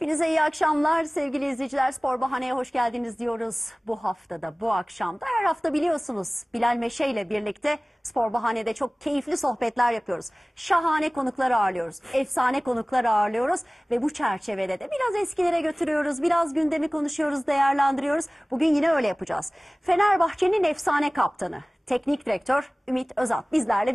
Hepinize iyi akşamlar sevgili izleyiciler. Spor Bahane'ye hoş geldiniz diyoruz. Bu haftada, bu akşamda her hafta biliyorsunuz Bilal Meşe ile birlikte Spor Bahane'de çok keyifli sohbetler yapıyoruz. Şahane konuklar ağırlıyoruz. Efsane konuklar ağırlıyoruz ve bu çerçevede de biraz eskilere götürüyoruz. Biraz gündemi konuşuyoruz, değerlendiriyoruz. Bugün yine öyle yapacağız. Fenerbahçe'nin efsane kaptanı, teknik direktör Ümit Özat bizlerle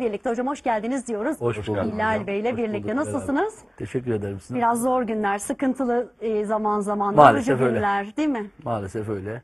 birlikte. Hocam hoş geldiniz diyoruz. Hoş bulduk hocam. Bey'le birlikte. bulduk Nasılsınız? beraber. Teşekkür ederim size. Biraz zor günler, sıkıntılı e, zaman zaman, Maalesef öyle. günler değil mi? Maalesef öyle.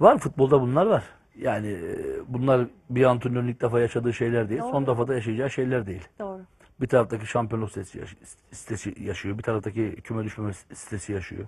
Var futbolda bunlar var. Yani e, bunlar bir antrenörün ilk defa yaşadığı şeyler değil. Doğru. Son defada yaşayacağı şeyler değil. Doğru. Bir taraftaki şampiyonluk stresi, yaş- stresi yaşıyor. Bir taraftaki küme düşmeme stresi yaşıyor.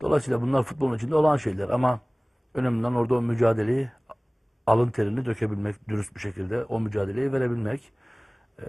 Dolayısıyla bunlar futbolun içinde olan şeyler ama önemli olan orada o mücadeleyi alın terini dökebilmek, dürüst bir şekilde o mücadeleyi verebilmek. Ee,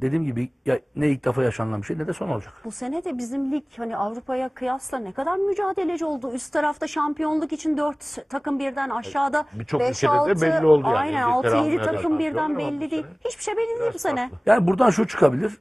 dediğim gibi ya, ne ilk defa yaşanılan bir şey ne de son olacak. Bu sene de bizim lig hani Avrupa'ya kıyasla ne kadar mücadeleci oldu. Üst tarafta şampiyonluk için 4 takım birden aşağıda Birçok 5 ülkede de 6 belli oldu yani. Aynen İngiltere, 6 7 Almanya'da takım şampiyon birden belli değil. sene Hiçbir şey belli değil biraz bu sene. Yani buradan şu çıkabilir.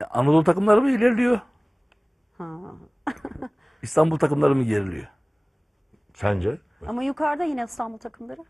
Ya Anadolu takımları mı ilerliyor? Ha. İstanbul takımları mı geriliyor? Sence? Ama yukarıda yine İstanbul takımları.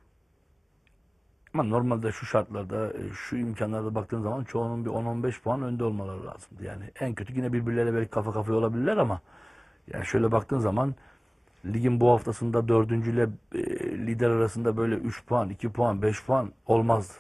Ama normalde şu şartlarda, e, şu imkanlarda baktığın zaman çoğunun bir 10-15 puan önde olmaları lazımdı. Yani en kötü yine birbirleriyle belki kafa kafaya olabilirler ama yani şöyle baktığın zaman ligin bu haftasında dördüncüyle e, lider arasında böyle 3 puan, 2 puan, 5 puan olmazdı.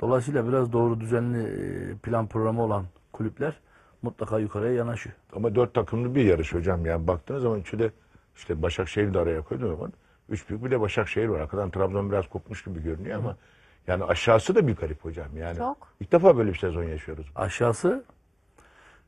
Dolayısıyla biraz doğru düzenli e, plan programı olan kulüpler mutlaka yukarıya yanaşıyor. Ama dört takımlı bir yarış hocam. Yani baktığınız zaman üçü de işte Başakşehir'i de araya koyduğun zaman üç büyük bir de Başakşehir var. Arkadan Trabzon biraz kopmuş gibi görünüyor ama yani aşağısı da bir garip hocam. Yani Çok. ilk defa böyle bir sezon yaşıyoruz. Aşağısı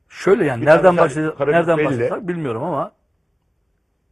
şöyle yani Bir nereden tane başlayacak Karagümrük nereden belli. başlasak bilmiyorum ama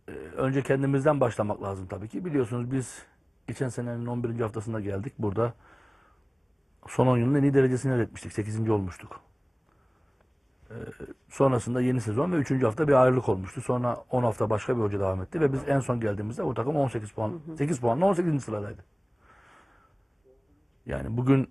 e, önce kendimizden başlamak lazım tabii ki. Biliyorsunuz biz geçen senenin 11. haftasında geldik. Burada son 10 yılın en iyi derecesini elde etmiştik. 8. olmuştuk. Sonrasında yeni sezon ve 3. hafta bir ayrılık olmuştu. Sonra 10 hafta başka bir hoca devam etti ve biz en son geldiğimizde o takım 18 puan 8 puanla 18. sıradaydı. Yani bugün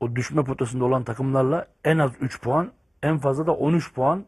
o düşme potasında olan takımlarla en az 3 puan, en fazla da 13 puan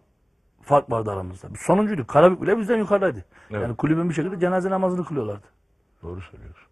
fark vardı aramızda. Biz sonuncuyduk. Karabük bile bizden yukarıdaydı. Evet. Yani kulübün bir şekilde cenaze namazını kılıyorlardı. Doğru söylüyorsun.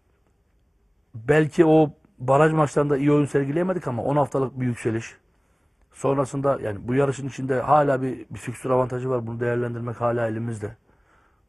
Belki o baraj maçlarında iyi oyun sergileyemedik ama 10 haftalık bir yükseliş. Sonrasında yani bu yarışın içinde hala bir, bir fikstür avantajı var. Bunu değerlendirmek hala elimizde.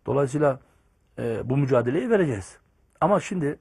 Dolayısıyla e, bu mücadeleyi vereceğiz. Ama şimdi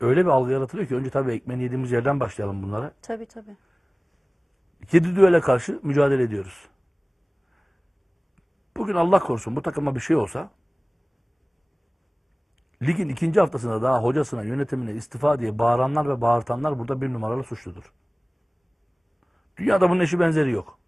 öyle bir algı yaratılıyor ki önce tabii ekmeğini yediğimiz yerden başlayalım bunlara. Tabii tabii. Yedi düele karşı mücadele ediyoruz. Bugün Allah korusun bu takıma bir şey olsa ligin ikinci haftasında daha hocasına, yönetimine istifa diye bağıranlar ve bağırtanlar burada bir numaralı suçludur. Dünyada bunun eşi benzeri yok.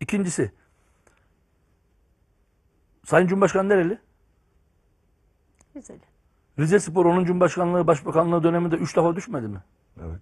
İkincisi Sayın Cumhurbaşkanı nereli? Güzel. Rize Spor onun Cumhurbaşkanlığı, Başbakanlığı döneminde üç defa düşmedi mi? Evet.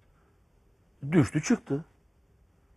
Düştü çıktı.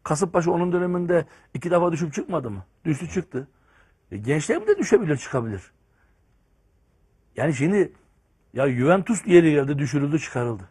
Kasımpaşa onun döneminde iki defa düşüp çıkmadı mı? Düştü çıktı. E, gençler de düşebilir çıkabilir. Yani şimdi ya Juventus yeri geldi düşürüldü çıkarıldı.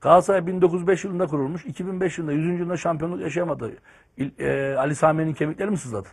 Galatasaray 1905 yılında kurulmuş. 2005 yılında 100. yılında şampiyonluk yaşayamadı. İl- e, Ali Sami'nin kemikleri mi sızladı?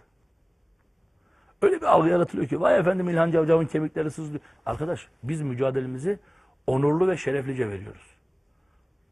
Öyle bir algı yaratılıyor ki vay efendim İlhan Cavcav'ın kemikleri sızlıyor. Arkadaş biz mücadelemizi onurlu ve şereflice veriyoruz.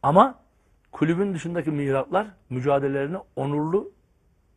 Ama kulübün dışındaki mihraklar mücadelelerini onurlu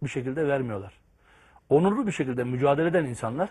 bir şekilde vermiyorlar. Onurlu bir şekilde mücadele eden insanlar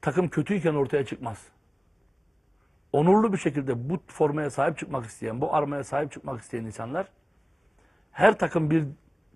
takım kötüyken ortaya çıkmaz. Onurlu bir şekilde bu formaya sahip çıkmak isteyen, bu armaya sahip çıkmak isteyen insanlar her takım bir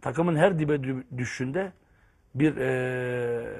takımın her dibe dü- düşüşünde bir eee,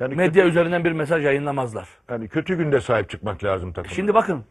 Yani, medya kötü, üzerinden bir mesaj yayınlamazlar. yani kötü günde sahip çıkmak lazım takıma. Şimdi bakın.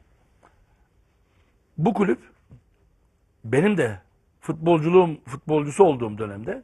Bu kulüp benim de futbolculuğum, futbolcusu olduğum dönemde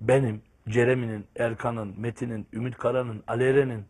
benim, Ceremi'nin, Erkan'ın, Metin'in, Ümit Kara'nın, Ali Eren'in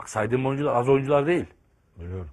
bak saydığım oyuncular az oyuncular değil. Biliyorum.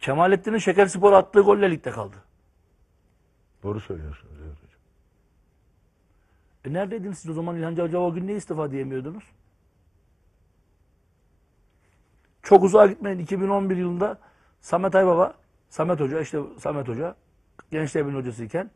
Kemalettin'in Şekerspor attığı golle ligde kaldı. Doğru söylüyorsunuz. Evet hocam. E neredeydiniz siz o zaman İlhan Cavcav o gün niye istifa diyemiyordunuz? Çok uzağa gitmeyin. 2011 yılında Samet Aybaba, Samet Hoca işte Samet Hoca Gençler Birliği hocasıyken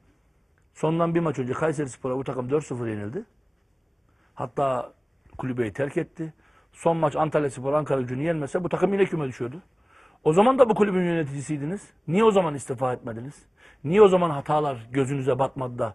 sondan bir maç önce Kayseri Spor'a bu takım 4-0 yenildi. Hatta kulübeyi terk etti. Son maç Antalya Spor Ankara gücünü yenmese bu takım yine küme düşüyordu. O zaman da bu kulübün yöneticisiydiniz. Niye o zaman istifa etmediniz? Niye o zaman hatalar gözünüze batmadı da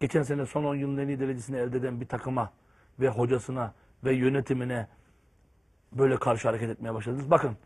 geçen sene son 10 yılın en iyi derecesini elde eden bir takıma ve hocasına ve yönetimine böyle karşı hareket etmeye başladınız? Bakın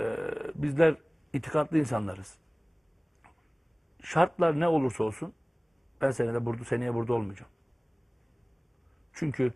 e, bizler itikatlı insanlarız. Şartlar ne olursa olsun ben senede burada, seneye burada olmayacağım. Çünkü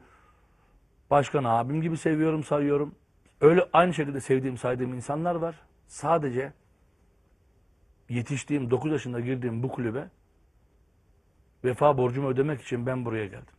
başkanı abim gibi seviyorum, sayıyorum. Öyle aynı şekilde sevdiğim, saydığım insanlar var. Sadece yetiştiğim, 9 yaşında girdiğim bu kulübe vefa borcumu ödemek için ben buraya geldim.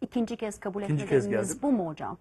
İkinci kez kabul İkinci etme kez sebebiniz geldim. bu mu hocam?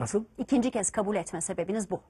Nasıl? İkinci kez kabul etme sebebiniz bu.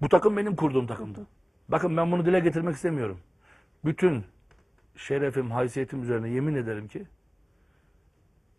Bu takım benim kurduğum takımdı. Bakın ben bunu dile getirmek istemiyorum. Bütün şerefim, haysiyetim üzerine yemin ederim ki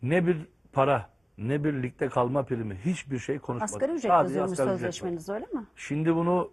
ne bir para, ne bir ligde kalma primi, hiçbir şey konuşmadım. Asgari ücret Sadece yazıyormuş asgari ücret var. sözleşmeniz öyle mi? Şimdi bunu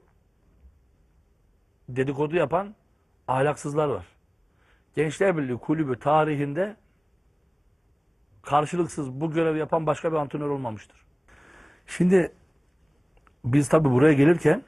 dedikodu yapan ahlaksızlar var. Gençler Birliği kulübü tarihinde karşılıksız bu görevi yapan başka bir antrenör olmamıştır. Şimdi biz tabii buraya gelirken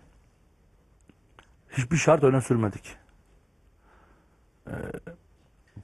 hiçbir şart öne sürmedik. Ee,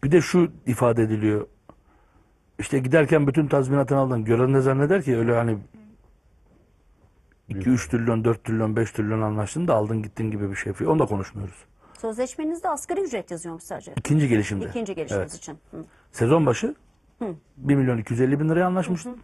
bir de şu ifade ediliyor. İşte giderken bütün tazminatını aldın. Gören de zanneder ki öyle hani 2-3 trilyon, 4 trilyon, 5 trilyon anlaştın da aldın gittin gibi bir şey. Onu da konuşmuyoruz. Sözleşmenizde asgari ücret yazıyormuş sadece. İkinci gelişimde. İkinci gelişiniz Evet. için. Hı. Sezon başı 1 milyon 250 bin liraya anlaşmıştım.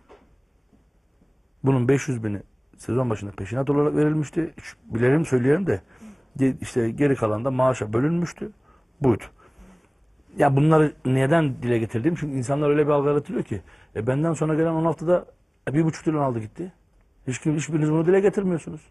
Bunun 500 bini sezon başında peşinat olarak verilmişti. Şu- Bilelim söyleyelim de işte geri kalan da maaşa bölünmüştü. Buydu. Ya bunları neden dile getirdim? Çünkü insanlar öyle bir algı yaratılıyor ki e benden sonra gelen 10 haftada e, bir buçuk trilyon aldı gitti. Hiç kim, hiçbiriniz bunu dile getirmiyorsunuz.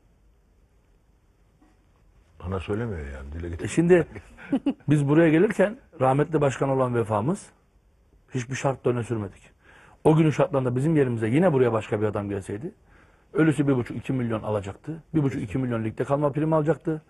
Bana söylemiyor yani dile E getir. şimdi biz buraya gelirken rahmetli başkan olan vefamız hiçbir şart da öne sürmedik. O günün şartlarında bizim yerimize yine buraya başka bir adam gelseydi ölüsü bir buçuk iki milyon alacaktı. Bir buçuk iki milyon ligde kalma primi alacaktı.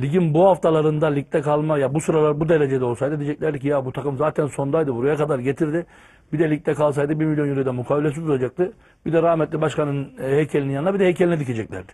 Ligin bu haftalarında ligde kalma ya bu sıralar bu derecede olsaydı diyeceklerdi ki ya bu takım zaten sondaydı buraya kadar getirdi. Bir de ligde kalsaydı bir milyon euro da mukavelesi tutacaktı. Bir de rahmetli başkanın e, heykelinin yanına bir de heykeline dikeceklerdi.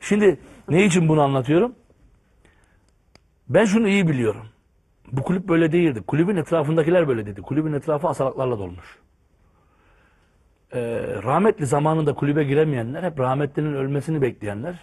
Şimdi ne için bunu anlatıyorum? Ben şunu iyi biliyorum. Bu kulüp böyle değildi. Kulübün etrafındakiler böyle dedi. Kulübün etrafı asalaklarla dolmuş. Ee, rahmetli zamanında kulübe giremeyenler, hep rahmetlinin ölmesini bekleyenler,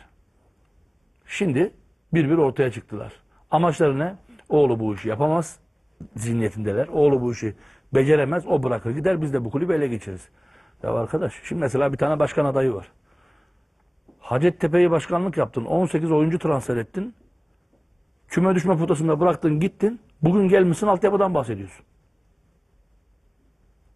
şimdi bir bir ortaya çıktılar. Amaçları ne? Oğlu bu işi yapamaz zihniyetindeler. Oğlu bu işi beceremez, o bırakır gider, biz de bu kulübü ele geçiririz. Ya arkadaş, şimdi mesela bir tane başkan adayı var. Hacettepe'yi başkanlık yaptın, 18 oyuncu transfer ettin, küme düşme potasında bıraktın gittin. Bugün gelmişsin altyapıdan bahsediyorsun.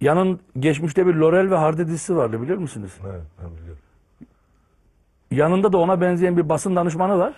Yanın geçmişte bir Laurel ve Hardy dizisi vardı biliyor musunuz? Evet, ben biliyorum. Yanında da ona benzeyen bir basın danışmanı var.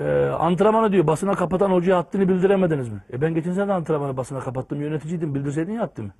Ee, antrenmanı diyor basına kapatan hocaya haddini bildiremediniz mi? E ben geçen sene de antrenmanı basına kapattım yöneticiydim bildirseydin ya haddimi.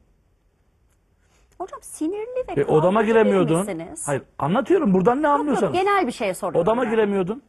Hocam sinirli ve E, odama kavgacı giremiyordun. misiniz? Hayır anlatıyorum buradan ne Yok, genel bir şey soruyorum. Odama ben. giremiyordun.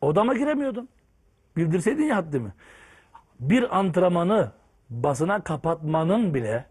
Odama giremiyordun. Bildirseydin ya haddimi. Bir antrenmanı basına kapatmanın bile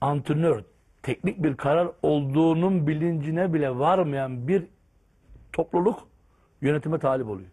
antrenör teknik bir karar olduğunun bilincine bile varmayan bir topluluk yönetime talip oluyor.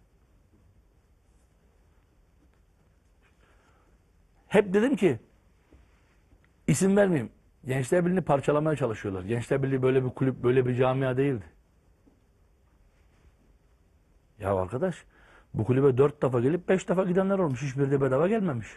Hep dedim ki isim vermeyeyim. Gençler Birliği'ni parçalamaya çalışıyorlar. Gençler Birliği böyle bir kulüp, böyle bir camia değildi. Ya arkadaş bu kulübe dört defa gelip beş defa gidenler olmuş. Hiçbiri de bedava gelmemiş.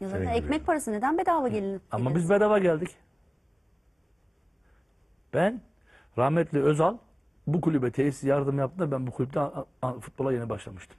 Ya zaten ekmek parası neden bedava gelin? Ama biz bedava geldik. Ben rahmetli Özal bu kulübe tesis yardım yaptığında ben bu kulüpte futbola yeni başlamıştım.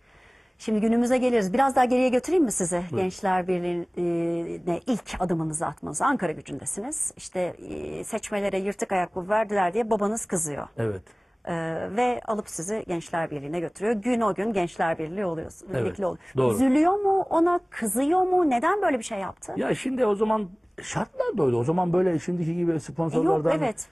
Şimdi günümüze geliriz. Biraz daha geriye götüreyim mi sizi? Gençler Birliği'ne ilk adımınızı atmanız. Ankara gücündesiniz. İşte e, seçmelere yırtık ayakkabı verdiler diye babanız kızıyor. Evet. Ee, ve alıp sizi Gençler Birliği'ne götürüyor. Gün o gün Gençler Birliği oluyorsun. Evet, oluyor. doğru. Üzülüyor mu ona, kızıyor mu? Neden böyle bir şey yaptı? Ya şimdi o zaman Şartlar da öyle. O zaman böyle şimdiki gibi sponsorlardan E, evet.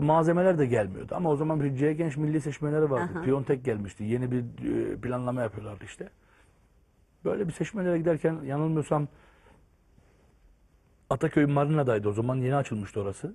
malzemeler de gelmiyordu. Ama o zaman bir C Genç Milli Seçmeleri vardı. Piyontek gelmişti. Yeni bir e, planlama yapıyorlardı işte. Böyle bir seçmelere giderken yanılmıyorsam Ataköy Marina'daydı o zaman. Yeni açılmıştı orası.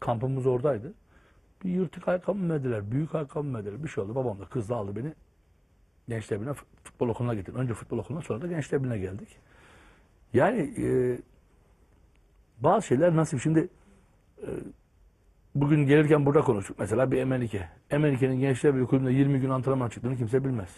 Kampımız oradaydı. Bir yırtık ayakkabı verdiler, büyük ayakkabı verdiler. Bir şey oldu. Babam da kızla aldı beni. Gençler Birliği'ne, futbol okuluna getirdi. Önce futbol okuluna sonra da Gençler Birliği'ne geldik. Yani e, bazı şeyler nasip. Şimdi e, bugün gelirken burada konuştuk. Mesela bir Emenike. Emenike'nin Gençler Birliği kulübünde 20 gün antrenman çıktığını kimse bilmez.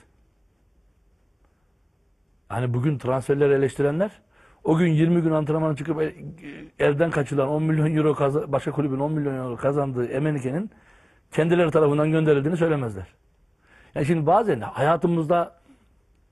Hani bugün transferleri eleştirenler o gün 20 gün antrenmana çıkıp e, elden kaçılan 10 milyon euro başka kulübün 10 milyon euro kazandığı Emenike'nin kendileri tarafından gönderildiğini söylemezler. Yani şimdi bazen hayatımızda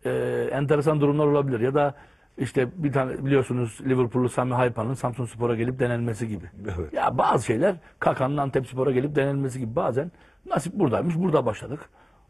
e, enteresan durumlar olabilir ya da işte bir tane biliyorsunuz Liverpool'lu Sami Haypan'ın Samsun Spor'a gelip denenmesi gibi. Evet. Ya bazı şeyler Kakan'ın Antep Spor'a gelip denenmesi gibi bazen nasip buradaymış burada başladık.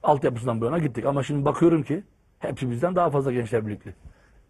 Altyapısından bu yana gittik ama şimdi bakıyorum ki hepsi bizden daha fazla gençler birlikte.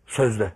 Sözde.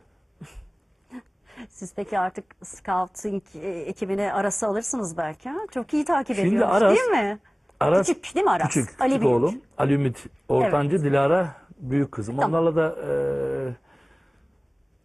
Siz peki artık scouting e, ekibine arası alırsınız belki ha? Çok iyi takip Şimdi ediyoruz Aras- değil mi? Aras, Küçük değil mi Aras? Küçük, Ali küçük Büyük. oğlum. Ali Ümit ortancı, Dilara büyük kızım. Tamam. Onlarla da e,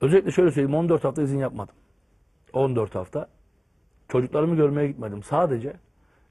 özellikle şöyle söyleyeyim 14 hafta izin yapmadım. 14 hafta. Çocuklarımı görmeye gitmedim. Sadece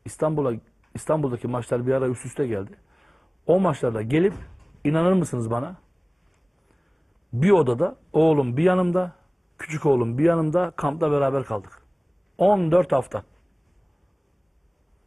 İstanbul'a İstanbul'daki maçlar bir ara üst üste geldi. O maçlarda gelip inanır mısınız bana? Bir odada oğlum bir yanımda, küçük oğlum bir yanımda kampta beraber kaldık. 14 hafta.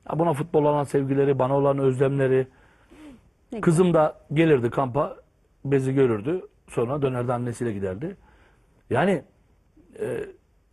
Ya buna futbol olan sevgileri, bana olan özlemleri. Ne Kızım da gelirdi kampa, bezi görürdü. Sonra dönerdi annesiyle giderdi. Yani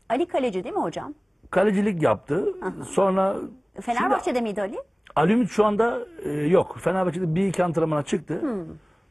Ali Kaleci değil mi hocam? kalecilik yaptı. Sonra Fenerbahçe'de miydi Ali? Ali Ümit şu anda e, yok. Fenerbahçe'de bir iki antrenmana çıktı.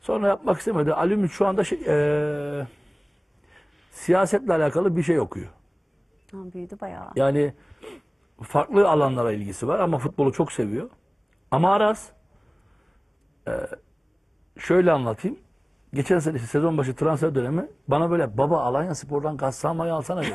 Sonra yapmak istemedi. Ali Ümit şu anda şey, e, siyasetle alakalı bir şey okuyor. Ha, büyüdü bayağı. Yani farklı alanlara ilgisi var ama futbolu çok seviyor. Ama Aras e, şöyle anlatayım. Geçen sene işte sezon başı transfer dönemi bana böyle baba Alanya Spor'dan gaz sahmayı alsana dedi.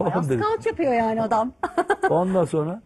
Dedim. Scout yapıyor yani adam. Ondan sonra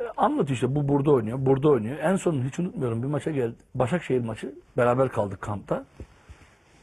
e, anlat işte bu burada oynuyor, burada oynuyor. En son hiç unutmuyorum bir maça geldi. Başakşehir maçı. Beraber kaldık kampta.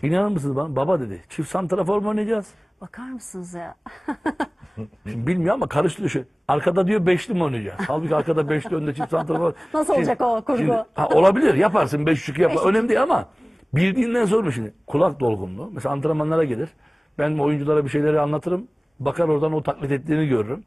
İnanır mısınız bana? Baba dedi. Çift santrafor mu oynayacağız? Bakar mısınız ya? Şimdi bilmiyor ama karıştırıyor. Şu, arkada diyor beşli mi oynayacağız? Halbuki arkada beşli önde çift santrafor. Nasıl olacak o kurgu? ha, olabilir yaparsın beş şık yap. Önemli değil ama bildiğinden sorma şimdi. Kulak dolgunluğu. Mesela antrenmanlara gelir. Ben oyunculara bir şeyleri anlatırım. Bakar oradan o taklit ettiğini görürüm.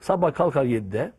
Sabah kalkar 7'de.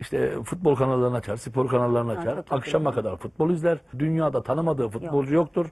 İşte futbol kanallarını açar, spor kanallarını açar. iyi. Akşama kadar futbol izler. Dünyada tanımadığı futbolcu yoktur.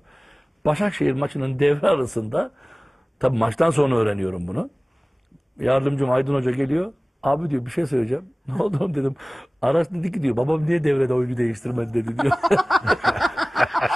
Başakşehir maçının devre arasında tabii maçtan sonra öğreniyorum bunu. Yardımcım Aydın Hoca geliyor. Abi diyor bir şey söyleyeceğim. Ne oldu oğlum dedim. Aras dedi ki diyor babam niye devrede oyuncu değiştirmedi dedi diyor.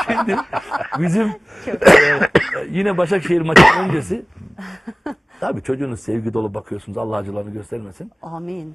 Şimdi bizim e, yine Başakşehir maçı öncesi tabii çocuğunuz sevgi dolu bakıyorsunuz Allah acılarını göstermesin. Amin.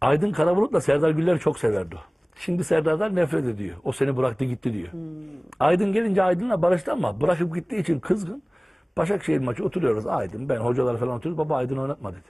Aydın Karabulut'la Serdar Güller çok severdi o. Şimdi Serdar'dan nefret ediyor. O seni bıraktı gitti diyor. Aydın gelince Aydın'la barıştı ama bırakıp gittiği için kızgın. Başakşehir maçı oturuyoruz Aydın. Ben hocalar falan oturuyoruz. Baba Aydın oynatma dedi.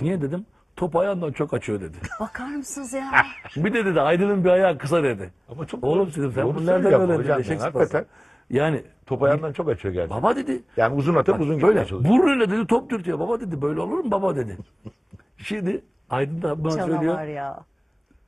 Niye dedim? Top ayağından çok açıyor dedi. Bakar mısınız ya? bir de dedi Aydın'ın bir ayağı kısa dedi. Ama çok Oğlum doğru- dedim sen bunu nereden söylüyor öğrendin? Eşek hakikaten. Yani Top ayağından çok açıyor gerçekten. baba dedi. Yani uzun atıp Bak, uzun böyle gitmeye çalışıyor. burnuyla dedi top dürtüyor. Baba dedi böyle olur mu baba dedi. Şimdi Aydın da bana söylüyor. Canavar ya.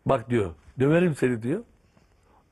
Bak diyor döverim seni diyor.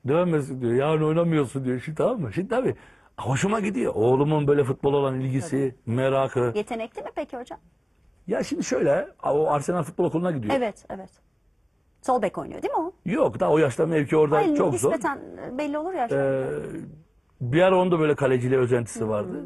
Dövemezsin diyor. Yarın oynamıyorsun diyor. Şimdi tamam mı? Şimdi tabii hoşuma gidiyor. Oğlumun böyle futbol olan ilgisi, merakı. Yetenekli mi peki hocam? Ya şimdi şöyle o Arsenal Futbol Okulu'na gidiyor. Evet, evet. Sol bek oynuyor değil mi o? Yok da o yaşta mevki orada Hayır, çok zor. nispeten belli olur ya. Ee, bir ara onda böyle kaleciyle özentisi vardı.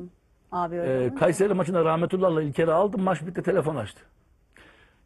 Abi öyle. Ee? Kayseri maçında Rahmetullah'la İlker'i aldım. Maç bitti telefon açtı.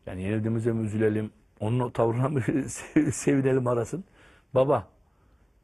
Yani yenildiğimize mi üzülelim? Onun o tavrına mı sev- sevinelim arasın? Baba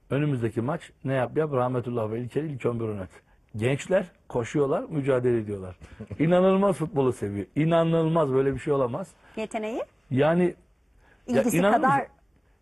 önümüzdeki maç ne yap yap Rahmetullah ve İlker'i ilk 11 oynat. Gençler koşuyorlar, mücadele ediyorlar. İnanılmaz futbolu seviyor. İnanılmaz böyle bir şey olamaz. Yeteneği, Yani ya ilgisi inanır kadar?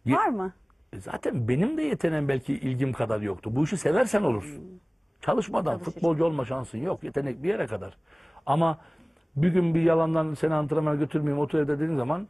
Ye- var mı? E Zaten benim de yeteneğim belki ilgim kadar yoktu. Bu işi seversen olursun. Çalışmadan Çalışır. futbolcu olma şansın yok. Yetenek bir yere kadar. Ama Bir gün bir yalandan seni antrenmana götürmeyeyim otur evde dediğin zaman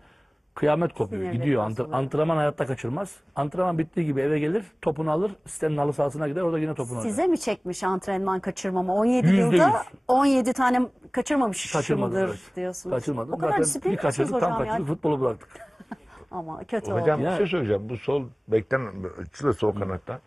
kıyamet kopuyor. Sinirleri Gidiyor. Antr- bozuluyor. antrenman hayatta kaçırmaz. Antrenman bittiği gibi eve gelir, topunu alır, sitenin halı sahasına gider, orada yine topunu alır. Size mi çekmiş antrenman kaçırmama? 17 Yüzde yılda yüz. 17 tane kaçırmamışımdır Kaçırmadım. evet. diyorsunuz. Kaçırmadım. O kadar Zaten disiplinli bir kaçırdık, tam hocam ya? kaçırdık, futbolu bıraktık. Ama kötü Hocam oldu. bir şey söyleyeceğim. Bu sol bekten açılı sol kanattan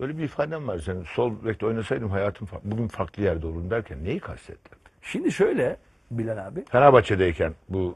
böyle bir ifaden var senin. Sol bekte oynasaydım hayatım fa- bugün farklı yerde olurdum derken neyi kastettin? Şimdi şöyle Bilal abi, Fenerbahçe'deyken bu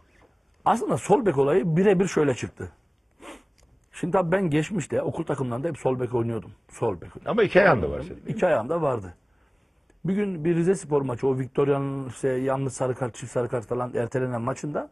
aslında sol bek olayı birebir şöyle çıktı. Şimdi tabii ben geçmişte okul takımlarında hep sol bek oynuyordum. Sol bek. ama iki ayağında var senin. İki ayağımda vardı. Bir gün bir Rize Spor maçı o Victoria'nın işte yanlış sarı kart, çift sarı kart falan ertelenen maçında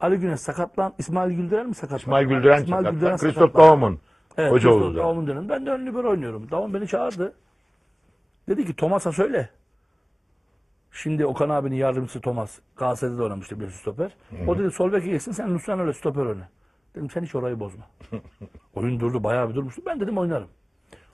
Ali Güneş sakatlan, İsmail Güldüren mi sakatlan? İsmail Güldüren İsmail sakatlan. Güldüren Christoph. Daum'un Evet, hoca Christoph oldu. da. Daum'un dönemi. Ben de ön libero oynuyorum. Daum beni çağırdı. Dedi ki Thomas'a söyle. Şimdi Okan abinin yardımcısı Thomas. Galatasaray'da da oynamıştı bir stoper. O dedi sol beke geçsin sen Nusran öyle stoper oyna. Dedim sen hiç orayı bozma. Oyun durdu bayağı bir durmuştu. Ben dedim oynarım.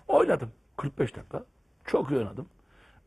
Oynadım. 45 dakika. Çok iyi oynadım.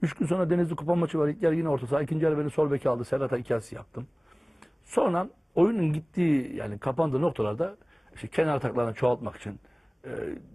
Üç gün sonra Denizli Kupa maçı var. İlk yarı yine orta saha. İkinci yarı beni sol beke aldı. Serhat'a iki asist yaptım. Sonra oyunun gittiği yani kapandığı noktalarda işte kenar ataklarını çoğaltmak için e,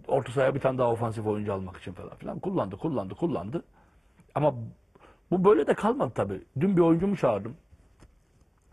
orta sahaya bir tane daha ofansif oyuncu almak için falan filan kullandı, kullandı, kullandı. Ama bu böyle de kalmadı tabii. Dün bir oyuncumu çağırdım.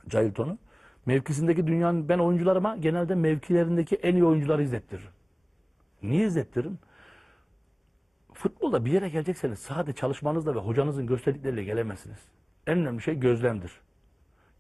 Cailton'u. Mevkisindeki dünyanın ben oyuncularıma genelde mevkilerindeki en iyi oyuncuları izlettiririm. Niye izlettiririm? Futbolda bir yere gelecekseniz sahada çalışmanızla ve hocanızın gösterdikleriyle gelemezsiniz. En önemli şey gözlemdir.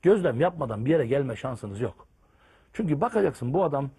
Gözlem yapmadan bir yere gelme şansınız yok. Çünkü bakacaksın bu adam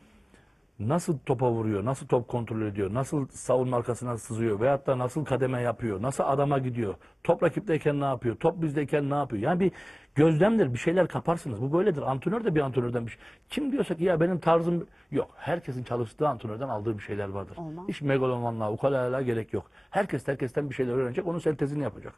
nasıl topa vuruyor, nasıl top kontrol ediyor, nasıl savunma arkasına sızıyor veyahut da nasıl kademe yapıyor, nasıl adama gidiyor, top rakipteyken ne yapıyor, top bizdeyken ne yapıyor. Yani bir gözlemdir, bir şeyler kaparsınız. Bu böyledir. Antrenör de bir antrenörden bir şey. Kim diyorsa ki ya benim tarzım yok. Herkesin çalıştığı antrenörden aldığı bir şeyler vardır. Olmaz. Hiç megalomanlığa, ukalalığa gerek yok. Herkes herkesten bir şeyler öğrenecek, onun sentezini yapacak.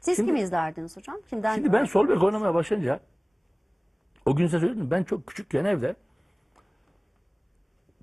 Siz Şimdi- kimi izlerdiniz hocam? Kimden? Şimdi ben sol bek oynamaya başlayınca o gün size söyledim ben çok küçükken evde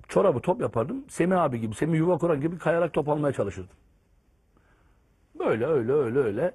çorabı top yapardım. Semih abi gibi, Semih Yuva Kur'an gibi kayarak top almaya çalışırdım. Böyle öyle öyle öyle.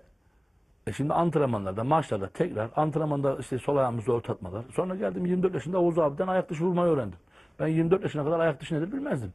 E şimdi antrenmanlarda, maçlarda tekrar antrenmanda işte sol ayağımızı ortatmalar. Sonra geldim 24 yaşında Oğuz abiden ayak dışı vurmayı öğrendim. Ben 24 yaşına kadar ayak dışı nedir bilmezdim.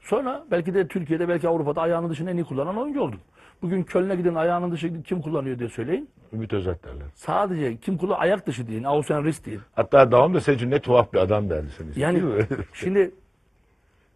Sonra belki de Türkiye'de belki Avrupa'da ayağının dışını en iyi kullanan oyuncu oldum. Bugün Köln'e gidin ayağının dışı kim kullanıyor diye söyleyin. Ümit Özat derler. Sadece kim kulu ayak dışı deyin. Ausen Riss deyin. Hatta Daum da için ne tuhaf bir adam derdi seni. Yani şimdi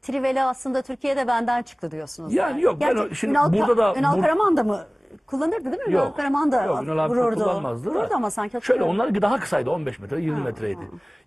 Trivela aslında Türkiye'de benden çıktı diyorsunuz. Yani yok, ben o- şimdi Ünal, burada da- Ünal bur- Karaman da mı kullanırdı değil mi? Ünal yok. Karaman da Yok, Ünal abi çok vururdu. kullanmazdı da. Vururdu ama sanki Şöyle hatırlıyorum. onlar daha kısaydı 15 metre 20 metreydi.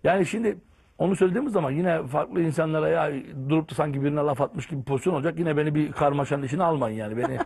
Yani şimdi onu söylediğimiz zaman yine farklı insanlara ya durup da sanki birine laf atmış gibi pozisyon olacak. Yine beni bir karmaşanın içine almayın yani beni.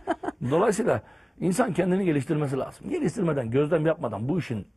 Dolayısıyla insan kendini geliştirmesi lazım. Geliştirmeden, gözlem yapmadan bu işin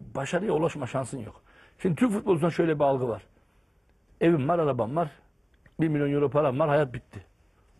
başarıya ulaşma şansın yok. Şimdi Türk futbolunda şöyle bir algı var. Evim var, arabam var. 1 milyon euro param var, hayat bitti.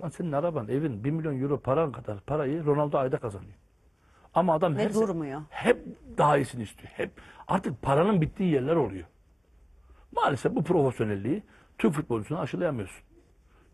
Lan senin araban, evin 1 milyon euro paran kadar parayı Ronaldo ayda kazanıyor. Ama adam Ve her durmuyor. hep daha iyisini istiyor. Hep artık paranın bittiği yerler oluyor. Maalesef bu profesyonelliği Türk futbolcusuna aşılayamıyorsun.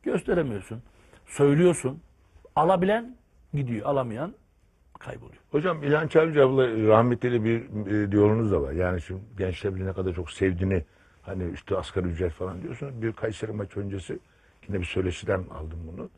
Gösteremiyorsun. Söylüyorsun. Alabilen gidiyor. Alamayan kayboluyor. Hocam İlhan Çavcı'yla rahmetli bir e, diyalogunuz da var. Yani şimdi gençler bile ne kadar çok sevdiğini hani işte asgari ücret falan diyorsunuz. Bir Kayseri maçı öncesi yine bir söyleşiden aldım bunu.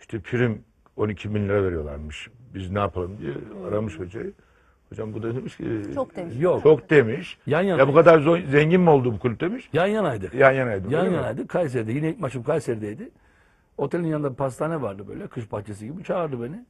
İşte prim 12 bin lira veriyorlarmış. Biz ne yapalım diye aramış hocayı. Hocam bu da demiş ki Çok demiş. Yok. çok demiş. Yan yana. Ya bu kadar zengin mi oldu bu kulüp demiş. Yan yanaydı. Yan yanaydı. Yan yanaydı. Kayseri'de. Yine ilk maçım Kayseri'deydi. Otelin yanında pastane vardı böyle. Kış bahçesi gibi. Çağırdı beni.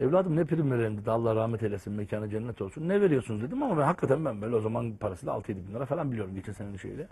Evladım ne prim verelim dedi. Allah rahmet eylesin. Mekanı cennet olsun. Ne veriyorsunuz dedim ama ben hakikaten ben böyle o zaman parasıyla 6-7 bin lira falan biliyorum geçen senenin şeyle.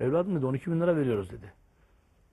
Evladım dedi 12 bin lira veriyoruz dedi.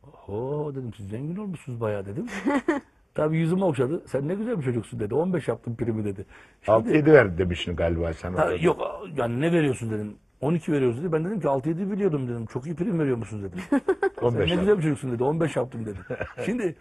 Oho dedim siz zengin olmuşsunuz bayağı dedim. Tabii yüzümü okşadı. Sen ne güzel bir çocuksun dedi. 15 yaptım primi dedi. Şimdi, 6-7 verdi demişsin galiba sen. Orada. yok yani ne veriyorsun dedim. 12 veriyoruz dedi. Ben dedim ki 6-7 biliyordum dedim. Çok iyi prim veriyor musunuz dedim. Sen 15 ne güzel bir çocuksun dedi. 15 yaptım dedi. Şimdi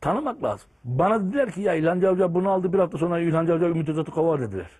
tanımak lazım. Bana dediler ki ya İlhan Cavcav bunu aldı bir hafta sonra İlhan Cavcav Ümit Özat'ı kovar dediler.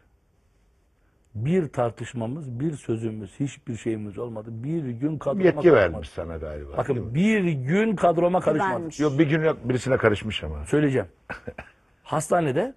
Bir tartışmamız, bir sözümüz, hiçbir şeyimiz olmadı. Bir gün kadroma yetki karışmadı. vermiş sana galiba. değil mi? Bakın bir gün kadroma karışmadı. Güvenmiş. Yok bir gün yok, birisine karışmış ama. Söyleyeceğim. Hastanede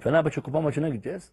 Fenerbahçe kupa maçına gideceğiz.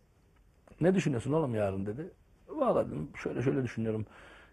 Ne düşünüyorsun oğlum yarın dedi. Valla şöyle şöyle düşünüyorum.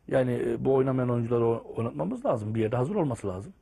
Yani e, bu oynamayan oyuncuları oynatmamız lazım. Bir yerde hazır olması lazım.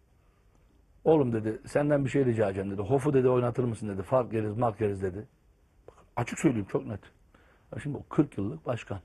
Oğlum dedi senden bir şey rica edeceğim dedi. Hofu dedi oynatır mısın dedi. Fark yeriz mark yeriz dedi. Bak, açık söyleyeyim çok net. Ya şimdi o 40 yıllık başkan.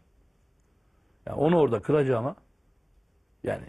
Yani onu orada kıracağıma yani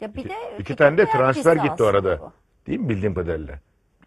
Ya bir de İki tane de transfer gitti o aslında arada. bu. Değil mi bildiğim kadarıyla?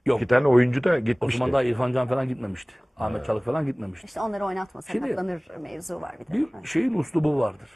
Yok. İki tane oyuncu da O gitmişti. zaman daha İrfan Can falan gitmemişti. Ahmet Çalık falan gitmemişti. İşte onları oynatma Şimdi- sakatlanır mevzu var bir de. Bir Evet. şeyin uslubu vardır.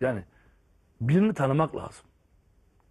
Yani birini tanımak lazım.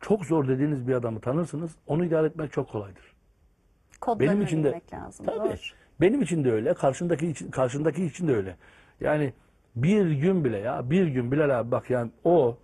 Çok zor dediğiniz bir adamı tanırsınız, onu idare etmek çok kolaydır. Kodlarını Benim için de lazım. tabii. Zor. Benim için de öyle, karşındaki için karşındaki için de öyle. Yani bir gün bile ya, bir gün Bilal abi bak yani o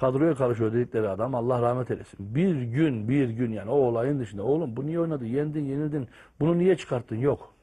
kadroya karışıyor dedikleri adam Allah rahmet eylesin. Bir gün, bir gün yani o olayın dışında oğlum bu niye oynadı, yendin, yenildin, bunu niye çıkarttın yok.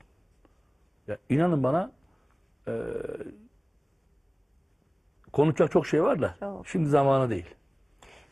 Ya inanın bana eee konuşacak çok şey var da Çok. şimdi zamanı değil.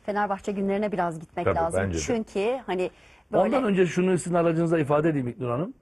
Fenerbahçe günlerine biraz gitmek Tabii, lazım. Çünkü hani böyle Ondan önce şunu sizin aracınıza ifade edeyim İknur Hanım.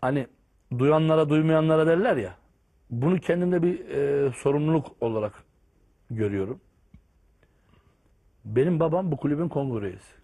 Hani duyanlara duymayanlara derler ya. Bunu kendimde bir e, sorumluluk olarak görüyorum. Benim babam bu kulübün kongre üyesi.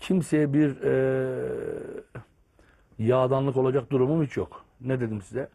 Kimseye bir e, yağdanlık olacak durumum hiç yok. Ne dedim size?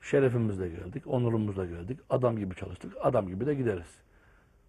Şerefimizle geldik, onurumuzla geldik. Adam gibi çalıştık, adam gibi de gideriz.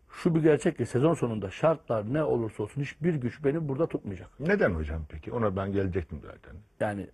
Şu bir gerçek ki sezon sonunda şartlar ne olursa olsun hiçbir güç beni burada tutmayacak. Neden hocam peki? Ona ben gelecektim zaten. Yani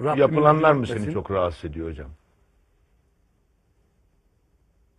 Rabbim Yapılanlar mı seni çok rahatsız ediyor hocam?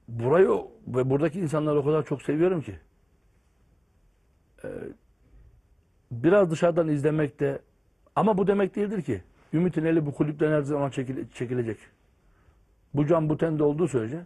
Burayı ve buradaki insanları o kadar çok seviyorum ki. Ee, biraz dışarıdan izlemekte ama bu demek değildir ki. Ümit'in eli bu kulüpten her zaman çekile- çekilecek. Bu can bu tende olduğu sürece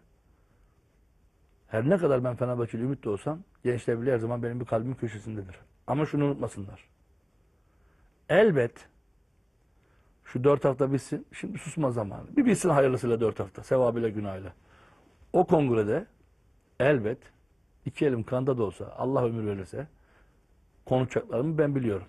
her ne kadar ben Fenerbahçeli Ümit de olsam Gençler Birliği her zaman benim bir kalbimin köşesindedir. Ama şunu unutmasınlar. Elbet şu dört hafta bitsin. Şimdi susma zamanı. Bir bitsin hayırlısıyla dört hafta. Sevabıyla günahıyla. O kongrede elbet iki elim kanda da olsa Allah ömür verirse konuşacaklarımı ben biliyorum.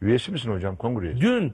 Üyesi misin hocam kongre üyesi? Dün,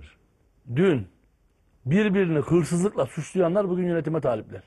dün birbirini hırsızlıkla suçlayanlar bugün yönetime talipler.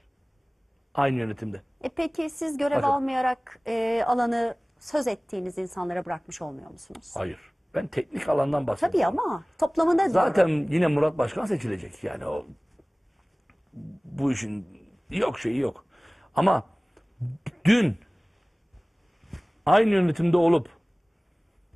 Aynı yönetimde. E peki siz görev Bakın. almayarak e, alanı söz ettiğiniz insanlara bırakmış olmuyor musunuz? Hayır. Ben teknik alandan bahsediyorum. Tabii ama toplamında diyorum. Zaten yine Murat Başkan seçilecek. Yani o bu işin yok şeyi yok. Ama dün aynı yönetimde olup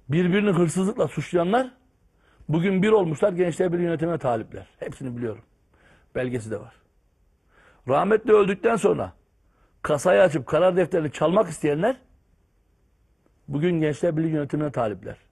birbirini hırsızlıkla suçlayanlar bugün bir olmuşlar gençler bir yönetime talipler. Hepsini biliyorum. Belgesi de var. Rahmetli öldükten sonra kasayı açıp karar defterini çalmak isteyenler bugün Gençler Birliği yönetimine talipler.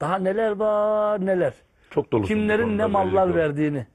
Daha neler var neler. Çok bu Kimlerin ne mallar verdiğini,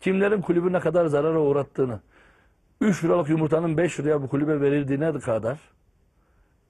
kimlerin kulübü ne kadar zarara uğrattığını, 3 liralık yumurtanın 5 liraya bu kulübe verildiğine kadar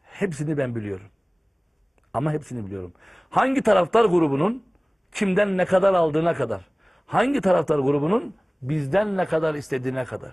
hepsini ben biliyorum. Ama hepsini biliyorum. Hangi taraftar grubunun kimden ne kadar aldığına kadar, hangi taraftar grubunun bizden ne kadar istediğine kadar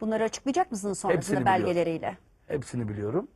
Bunları açıklayacak mısınız sonrasında Hepsini biliyorum. belgeleriyle? hepsini biliyorum.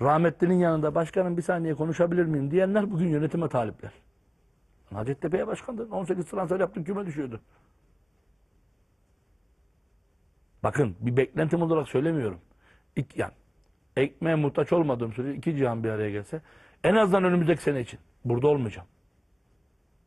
Rahmetlinin yanında başkanım bir saniye konuşabilir miyim diyenler bugün yönetime talipler. Hacettepe'ye başkandı. 18 transfer yaptı küme düşüyordu. Bakın bir beklentim olarak söylemiyorum. İlk, yani, ekmeğe muhtaç olmadığım sürece iki cihan bir araya gelse en azından önümüzdeki sene için burada olmayacağım.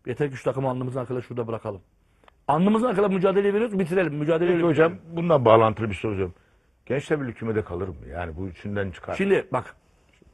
Yeter ki şu takımı alnımızın arkasında şurada bırakalım. Alnımızın arkasında mücadeleyi veriyoruz bitirelim. Mücadeleyi Peki hocam bundan bağlantılı bir soru hocam. Gençler Birliği kümede kalır mı? Yani bu üçünden çıkar. Şimdi bak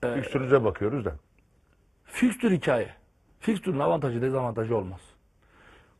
Fikstürünüze bakıyoruz da. Fikstür hikaye. Fikstürün avantajı dezavantajı olmaz.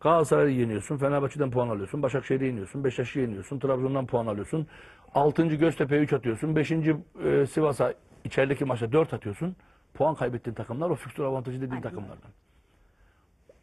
Galatasaray'ı yeniyorsun, Fenerbahçe'den puan alıyorsun, Başakşehir'i yeniyorsun, Beşiktaş'ı yeniyorsun, Trabzon'dan puan alıyorsun. 6. Göztepe'ye 3 atıyorsun, 5. E, Sivas'a içerideki maçta 4 atıyorsun. Puan kaybettiğin takımlar o fikstür avantajı dediğin takımlardan.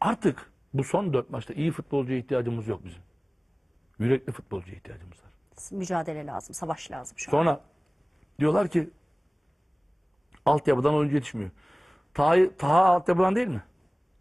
Artık bu son 4 maçta iyi futbolcuya ihtiyacımız yok bizim. Yürekli futbolcuya ihtiyacımız var. Mücadele lazım, savaş lazım şu an. Sonra diyorlar ki altyapıdan oyuncu yetişmiyor. Taha, Taha altyapıdan değil mi?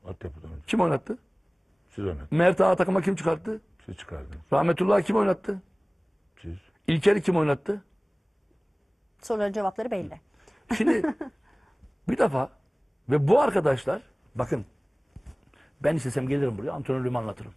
Altyapıdan hocam. Kim oynattı? Siz oynadınız. Mert Ağa takıma kim çıkarttı? Siz çıkardınız. Rahmetullah kim oynattı? Siz. İlker'i kim oynattı? Soruların cevapları belli. Şimdi bir defa ve bu arkadaşlar bakın Ben istesem gelirim buraya antrenörlüğümü anlatırım.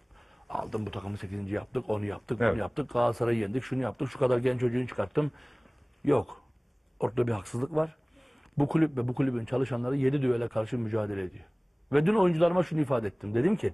Aldım bu takımı 8. yaptık, onu yaptık, bunu Evet. yaptık. Galatasaray'ı yendik, şunu yaptık, şu kadar genç çocuğunu çıkarttım. Yok. Ortada bir haksızlık var. Bu kulüp ve bu kulübün çalışanları 7 düvele karşı mücadele ediyor. Ve dün oyuncularıma şunu ifade ettim. Dedim ki,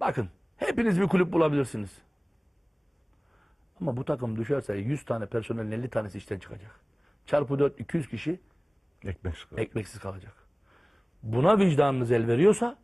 bakın hepiniz bir kulüp bulabilirsiniz. Ama bu takım düşerse 100 tane personelin 50 tanesi işten çıkacak. Çarpı 4 200 kişi Ekmek sıkı. ekmeksiz kalacak. Buna vicdanınız el veriyorsa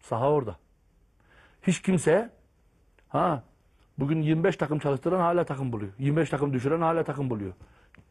saha orada. Hiç kimse ha bugün 25 takım çalıştıran hala takım buluyor. 25 takım düşüren hala takım buluyor.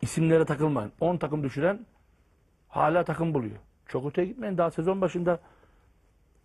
İsimlere takılmayın. 10 takım düşüren hala takım buluyor. Çok öteye gitmeyin. Daha sezon başında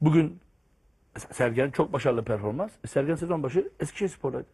bugün Sergen çok başarılı performans. Sergen sezon başı Eskişehir Spor'daydı.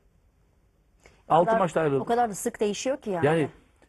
6 kadar- maçta ayrıldı. O kadar da sık değişiyor ki yani. Yani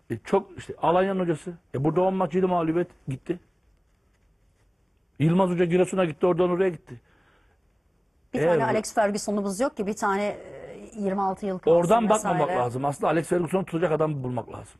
e, çok işte Alanya'nın hocası. E burada 10 maç 7 mağlubiyet gitti. Yılmaz Hoca Giresun'a gitti oradan oraya gitti. Bir eğer- tane Alex Ferguson'umuz yok ki bir tane e, 26 yıl kalsın Oradan vesaire. bakmamak lazım. Aslında Alex Ferguson'u tutacak adam bulmak lazım.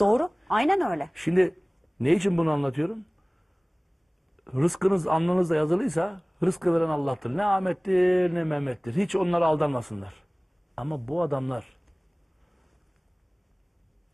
Doğru. Aynen öyle. Şimdi ne için bunu anlatıyorum? Rızkınız alnınızda yazılıysa rızkı veren Allah'tır. Ne Ahmet'tir ne Mehmet'tir. Hiç onlara aldanmasınlar. Ama bu adamlar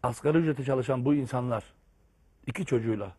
asgari ücrete çalışan bu insanlar iki çocuğuyla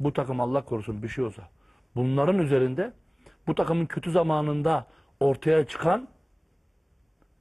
bu takım Allah korusun bir şey olsa bunların üzerinde bu takımın kötü zamanında ortaya çıkan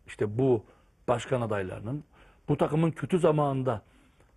işte bu başkan adaylarının bu takımın kötü zamanında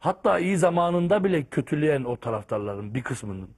hatta iyi zamanında bile kötüleyen o taraftarların bir kısmının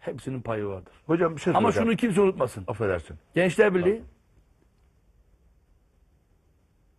hepsinin payı vardır. Hocam bir şey Ama soracağım. şunu kimse unutmasın. Affedersin. Gençler Birliği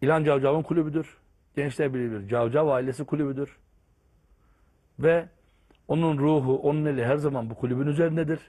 İlhan Cavcav'ın kulübüdür. Gençler Birliği bir Cavcav ailesi kulübüdür. Ve onun ruhu, onun eli her zaman bu kulübün üzerindedir.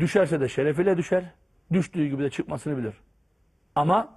Düşerse de şerefiyle düşer. Düştüğü gibi de çıkmasını bilir. Ama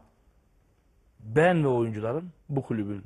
ben ve oyuncuların bu kulübün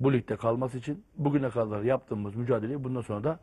bu ligde kalması için bugüne kadar yaptığımız mücadeleyi bundan sonra da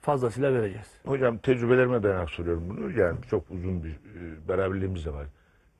fazlasıyla vereceğiz. Hocam tecrübelerime dayanarak soruyorum bunu. Yani çok uzun bir e, beraberliğimiz de var.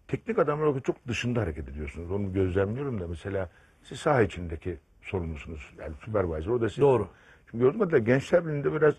Teknik adamlar çok dışında hareket ediyorsunuz. Onu gözlemliyorum da mesela siz saha içindeki sorumlusunuz. Yani supervisor o da siz. Doğru. Şimdi gördüm da Gençler Birliği'nde biraz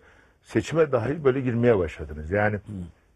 seçime dahil böyle girmeye başladınız. Yani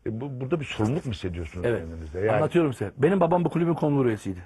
e, bu, burada bir sorumluluk mu hissediyorsunuz Evet. kendinizde? Yani, Anlatıyorum size. Benim babam bu kulübün kongre üyesiydi.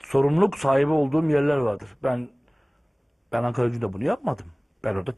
Sorumluluk sahibi olduğum yerler vardır. Ben ben Ankara Gücü'nde bunu yapmadım. Ben orada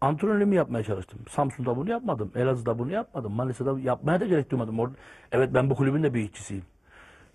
antrenörlüğümü yapmaya çalıştım. Samsun'da bunu yapmadım. Elazığ'da bunu yapmadım. Manisa'da yapmaya da gerek duymadım. Orada, evet ben bu kulübün de bir işçisiyim.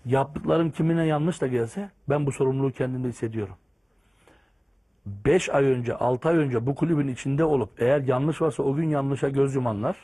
Yaptıklarım kimine yanlış da gelse ben bu sorumluluğu kendimde hissediyorum. 5 ay önce, 6 ay önce bu kulübün içinde olup eğer yanlış varsa o gün yanlışa göz yumanlar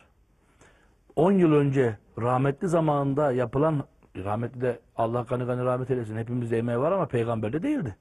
10 yıl önce rahmetli zamanında yapılan rahmetli de Allah kanı kanı rahmet eylesin hepimizde emeği var ama peygamberde değildi.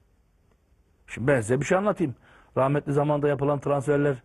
Şimdi ben size bir şey anlatayım. Rahmetli zamanda yapılan transferler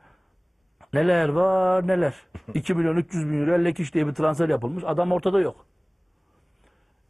neler var neler. 2 milyon 300 bin euro Lekiş diye bir transfer yapılmış. Adam ortada yok.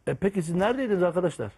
E peki siz neredeydiniz arkadaşlar?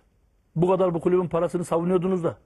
Bu kadar bu kulübün parasını savunuyordunuz da.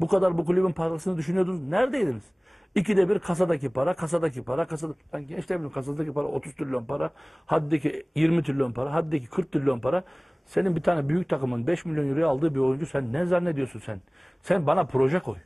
Bu kadar bu kulübün parasını düşünüyordunuz. Neredeydiniz? İkide bir kasadaki para, kasadaki para, kasada... Ben gençler bilmiyorum kasadaki para 30 trilyon para, haddeki 20 trilyon para, haddeki 40 trilyon para. Senin bir tane büyük takımın 5 milyon euroya aldığı bir oyuncu sen ne zannediyorsun sen? Sen bana proje koy.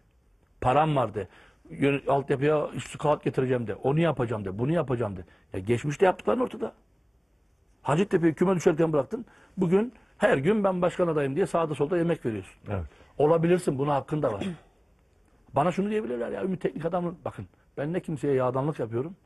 Param var de. Altyapıya scout getireceğim de. Onu yapacağım de. Bunu yapacağım de. Ya geçmişte yaptıkların ortada. Hacettepe'yi küme düşerken bıraktın. Bugün her gün ben başkan adayım diye sağda solda yemek veriyorsun. Evet. Olabilirsin. Buna hakkın da var. Bana şunu diyebilirler ya Ümit teknik adam. Bakın ben ne kimseye yağdanlık yapıyorum.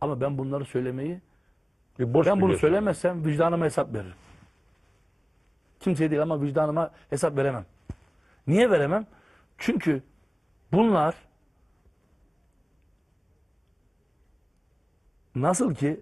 Ama ben bunları söylemeyi Bir borç ben bunu söylemezsem vicdanıma hesap veririm. Kimseye değil ama vicdanıma hesap veremem. Niye veremem? Çünkü bunlar nasıl ki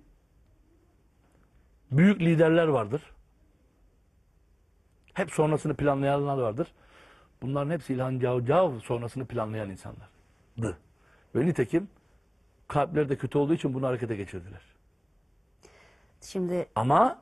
büyük liderler vardır. Hep sonrasını planlayanlar vardır. Bunların hepsi İlhan Cavcav sonrasını planlayan insanlardı. Ve nitekim kalpleri de kötü olduğu için bunu harekete geçirdiler. Şimdi Ama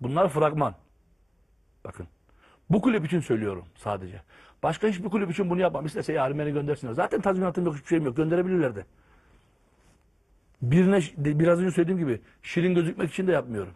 bunlar fragman. Bakın. Bu kulüp için söylüyorum sadece. Başka hiçbir kulüp için bunu yapmam. İstese yarın beni göndersinler. Zaten tazminatım yok, hiçbir şeyim yok. Gönderebilirler de. Birine, biraz önce söylediğim gibi şirin gözükmek için de yapmıyorum.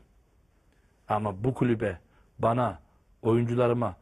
Ama bu kulübe, bana, oyuncularıma,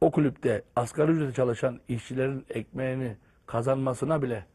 o kulüpte asgari ücrete çalışan işçilerin ekmeğini kazanmasına bile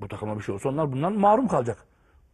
Bu takıma bir şey olsa onlar bundan mahrum kalacak.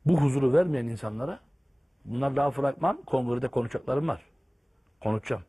Bu huzuru vermeyen insanlara bunlar daha fragman kongrede konuşacaklarım var. Konuşacağım.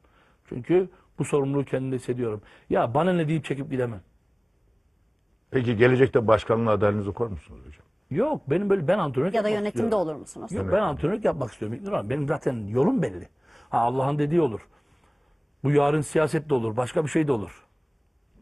Çünkü bu sorumluluğu kendimde hissediyorum. Ya bana ne deyip çekip gidemem. Peki gelecekte başkanlığa adaylığınızı koyar musunuz hocam? Yok benim böyle ben antrenörlük Ya da yapmak yönetimde istiyorum. olur musunuz? Yok ben antrenörlük yapmak istiyorum İlknur Hanım. Benim zaten yolum belli. Ha Allah'ın dediği olur. Bu yarın siyaset de olur. Başka bir şey de olur.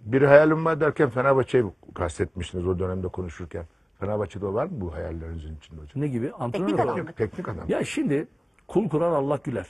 Bir hayalim var derken Fenerbahçe'yi kastetmiştiniz o dönemde konuşurken. Fenerbahçe'de var mı bu hayallerinizin içinde hocam? Ne gibi? Antrenörlük Teknik adam. Teknik adam. Ya şimdi kul kurar Allah güler.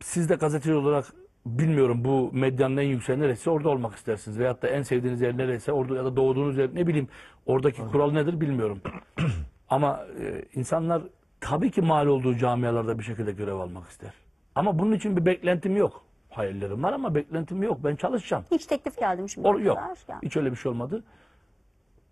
Siz de gazeteci olarak bilmiyorum bu medyanın en yüksek neresi orada olmak istersiniz. Veyahut da en sevdiğiniz yer neresi orada ya da doğduğunuz yer ne bileyim oradaki kural nedir bilmiyorum. Ama e, insanlar tabii ki mal olduğu camialarda bir şekilde görev almak ister. Ama bunun için bir beklentim yok. Hayallerim var ama beklentim yok. Ben çalışacağım. Hiç teklif geldi mi şimdi? Or yok. Yani. Hiç öyle bir şey olmadı.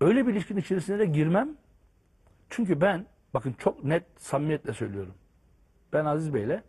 Öyle bir ilişkinin içerisine de girmem. Çünkü ben bakın çok net samimiyetle söylüyorum. Ben Aziz Bey'le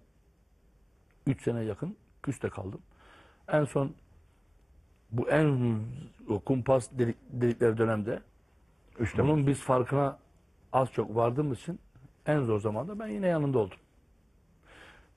3 sene yakın küste kaldım. En son bu en o kumpas dedik, dedikleri dönemde Üçte bunun biz farkına az çok vardığımız için en zor zamanda ben yine yanında oldum.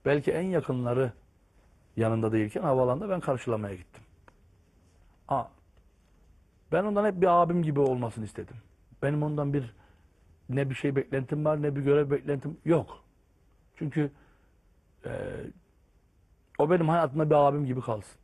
Belki en yakınları yanında değilken havalanda ben karşılamaya gittim. Aa, ben ondan hep bir abim gibi olmasını istedim. Benim ondan bir ne bir şey beklentim var ne bir görev beklentim yok. Çünkü e, o benim hayatımda bir abim gibi kalsın.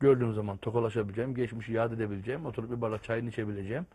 Gördüğüm zaman tokalaşabileceğim, geçmişi yad edebileceğim, oturup bir bardak çayını içebileceğim.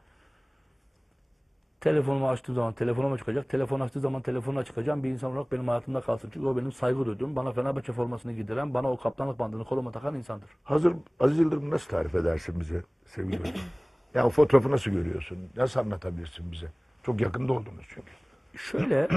Telefonumu açtığım zaman telefonuma çıkacak. Telefon açtığı zaman telefonuna çıkacağım. Bir insan olarak benim hayatımda kalsın. Çünkü o benim saygı duyduğum, bana Fenerbahçe formasını giydiren, bana o kaptanlık bandını koluma takan insandır. Hazır Aziz Yıldırım nasıl tarif edersin bize sevgili hocam? ya o fotoğrafı nasıl görüyorsun? Nasıl anlatabilirsin bize? Çok yakında oldunuz çünkü. Şöyle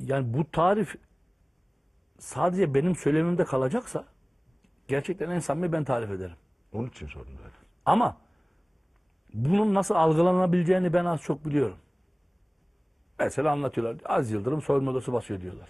yani bu tarif sadece benim söylemimde kalacaksa gerçekten en samimi ben tarif ederim. Onun için sordum zaten. Ama bunun nasıl algılanabileceğini ben az çok biliyorum. Mesela anlatıyorlar. Az Yıldırım soyunma odası basıyor diyorlar.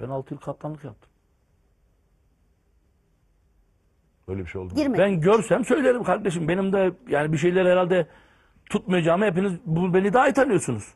Ben 6 yıl kaptanlık yaptım. Öyle bir şey oldu? Girmedi. Ben görsem söylerim kardeşim. Benim de yani bir şeyler herhalde tutmayacağımı hepiniz bu beni daha iyi tanıyorsunuz.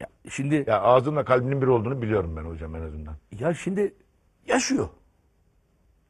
Ya şimdi Ya ağzınla kalbinin bir olduğunu biliyorum ben hocam en azından. Ya şimdi yaşıyor.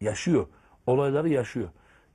Yaşıyor. Olayları yaşıyor.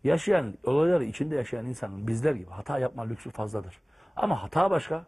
Yaşayan, olayları içinde yaşayan insanın bizler gibi hata yapma lüksü fazladır. Ama hata başka,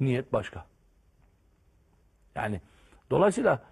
niyet başka. Yani dolayısıyla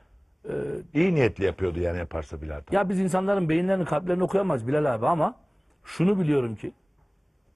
İyi niyetli yapıyordu yani yaparsa bile hata. ya biz insanların beyinlerini, kalplerini okuyamayız Bilal abi ama şunu biliyorum ki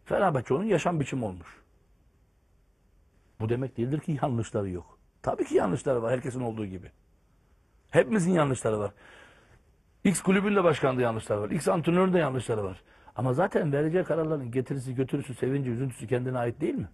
Fenerbahçe onun yaşam biçimi olmuş. Bu demek değildir ki yanlışları yok. Tabii ki yanlışları var herkesin olduğu gibi. Hepimizin yanlışları var. X kulübün de başkanında yanlışları var. X antrenörün de yanlışları var. Ama zaten vereceği kararların getirisi, götürüsü, sevinci, üzüntüsü kendine ait değil mi?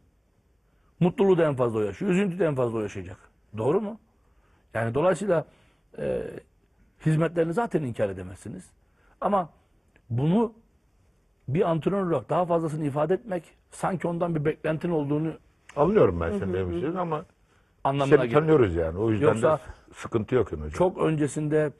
Mutluluğu da en fazla o yaşıyor. Üzüntü de en fazla o yaşayacak. Doğru mu? Yani dolayısıyla e, hizmetlerini zaten inkar edemezsiniz. Ama bunu bir antrenör olarak daha fazlasını ifade etmek sanki ondan bir beklentin olduğunu Anlıyorum ben senin istediğini ama anlamına seni tanıyoruz yani. O yüzden Yoksa- de sıkıntı yok hocam. Çok öncesinde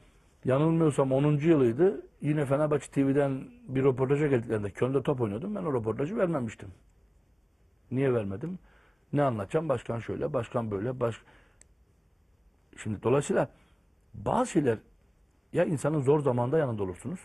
yanılmıyorsam 10. yılıydı. Yine Fenerbahçe TV'den bir röportaja geldiklerinde Köln'de top oynuyordum. Ben o röportajı vermemiştim. Niye vermedim? Ne anlatacağım? Başkan şöyle, başkan böyle, baş... Şimdi dolayısıyla bazı şeyler ya insanın zor zamanda yanında olursunuz.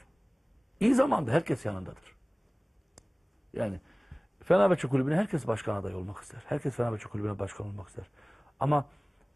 İyi zamanda herkes yanındadır. Yani Fenerbahçe kulübüne herkes başkan adayı olmak ister. Herkes Fenerbahçe kulübüne başkan olmak ister. Ama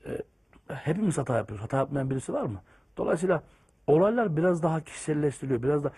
e, hepimiz hata yapıyoruz. Hata yapmayan birisi var mı? Dolayısıyla olaylar biraz daha kişiselleştiriliyor. Biraz da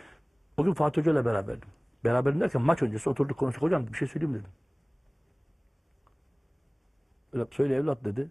o gün Fatih Hoca ile beraberdim. Beraberim derken maç öncesi oturduk konuştuk. Hocam bir şey söyleyeyim dedim. Öyle, söyle evlat dedi.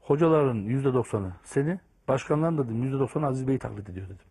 Hocaların yüzde doksanı seni, başkanların dedim yüzde doksanı Aziz Bey'i taklit ediyor dedim.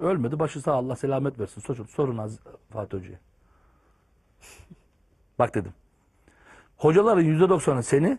Ölmedi başı sağ Allah selamet versin. Sorun, sorun Aziz, Fatih Hoca'ya. Bak dedim. Hocaların yüzde doksanı seni,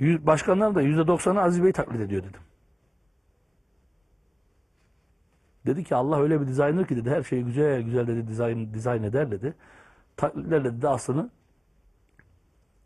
başkanların da yüzde doksanı Aziz Bey'i taklit ediyor dedim. Dedi ki Allah öyle bir designer ki dedi her şeyi güzel güzel dedi dizayn, dizayn eder dedi. Taklitlerle dedi aslını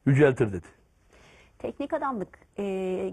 yüceltir dedi. Teknik adamlık e,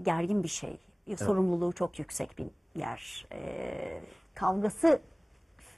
gergin bir şey. Sorumluluğu çok yüksek bir yer. E, kavgası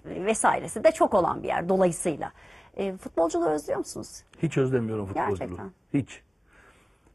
vesairesi de çok olan bir yer dolayısıyla. E, futbolculuğu özlüyor musunuz? Hiç özlemiyorum futbolculuğu. Gerçekten. Hiç.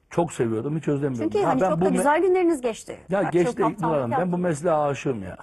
Çok seviyordum, hiç özlemiyorum. Çünkü Ha, hani ben çok bu da güzel günleriniz geçti. Ya yıl geçti kaptanlık İknur Hanım. Ben bu mesleğe aşığım ya.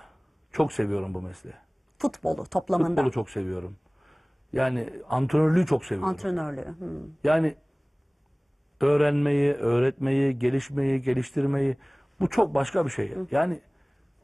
Çok seviyorum bu mesleği. futbolu toplamında. Futbolu çok seviyorum. Yani antrenörlüğü çok seviyorum. Antrenörlüğü. Hı. Yani öğrenmeyi, öğretmeyi, gelişmeyi, geliştirmeyi bu çok başka bir şey. Yani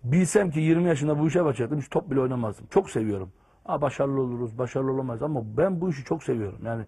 bilsem ki 20 yaşında bu işe başlayacaktım hiç top bile oynamazdım. Çok seviyorum. Ha, başarılı oluruz, başarılı olamayız ama ben bu işi çok seviyorum. Yani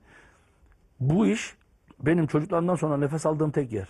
bu iş benim çocuklarımdan sonra nefes aldığım tek yer.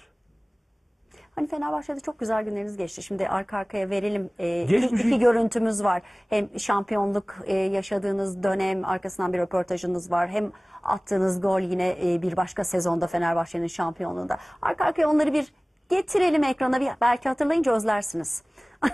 Hani Fenerbahçe'de çok güzel günleriniz geçti. Şimdi arka arkaya verelim. Geçmiş- iki, iki görüntümüz var. Hem şampiyonluk e, yaşadığınız dönem arkasından bir röportajınız var. Hem attığınız gol yine e, bir başka sezonda Fenerbahçe'nin şampiyonluğunda. Arka arkaya onları bir getirelim ekrana. Bir, belki hatırlayınca özlersiniz.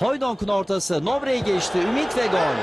Hoydonk'un ortası Nobre'yi geçti. Ümit ve gol.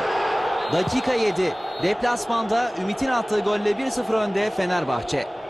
Dakika 7. Deplasmanda Ümit'in attığı golle 1-0 önde Fenerbahçe.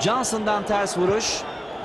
Johnson'dan ters vuruş.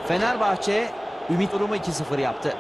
Fenerbahçe Ümit durumu 2-0 yaptı.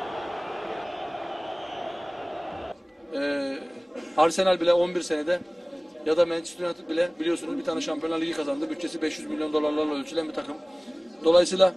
Ee, Arsenal bile 11 senede ya da Manchester United bile biliyorsunuz bir tane Şampiyonlar Ligi kazandı. Bütçesi 500 milyon dolarlarla ölçülen bir takım. Dolayısıyla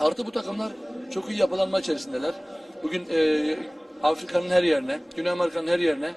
artı bu takımlar çok iyi yapılanma içerisindeler. Bugün e, Afrika'nın her yerine, Güney Amerika'nın her yerine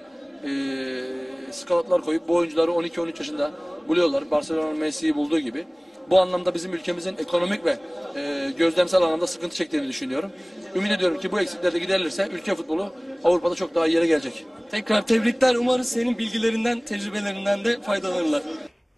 e, scoutlar koyup bu oyuncuları 12-13 yaşında buluyorlar. Barcelona Messi'yi bulduğu gibi. Bu anlamda bizim ülkemizin ekonomik ve e, gözlemsel anlamda sıkıntı çektiğini düşünüyorum. Ümit ediyorum ki bu eksikler de giderilirse ülke futbolu Avrupa'da çok daha iyi yere gelecek. Tekrar tebrikler. Umarız senin bilgilerinden, tecrübelerinden de faydalanırlar.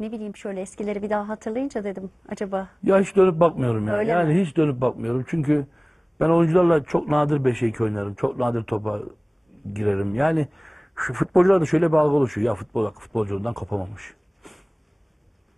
Ne bileyim şöyle eskileri bir daha hatırlayınca dedim acaba. Ya hiç dönüp bakmıyorum ya. Öyle yani mi? hiç dönüp bakmıyorum. Çünkü ben oyuncularla çok nadir 5'e 2 oynarım. Çok nadir topa girerim. Yani şu futbolcularda şöyle bir algı oluşuyor. Ya futbol futbolculuğundan kopamamış.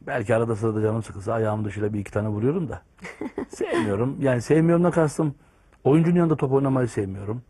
Belki arada sırada canım sıkılsa ayağım dışıyla bir iki tane vuruyorum da. sevmiyorum. Yani sevmiyorumdan kastım oyuncunun yanında top oynamayı sevmiyorum.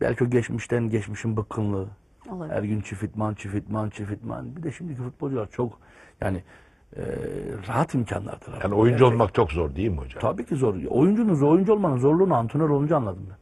Belki o geçmişten geçmişin bıkkınlığı. Olabilir. Her gün çift itman, çift itman, çift itman. Bir de şimdiki futbolcular çok yani e, rahat imkanlardır. Yani oyuncu olmak çok zor değil mi hocam? Tabii ki zor. Oyuncunuz, oyuncu olmanın zorluğunu antrenör olunca anladım ben.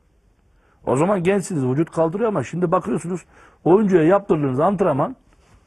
O zaman gençsiniz, vücut kaldırıyor ama şimdi bakıyorsunuz oyuncuya yaptırdığınız antrenman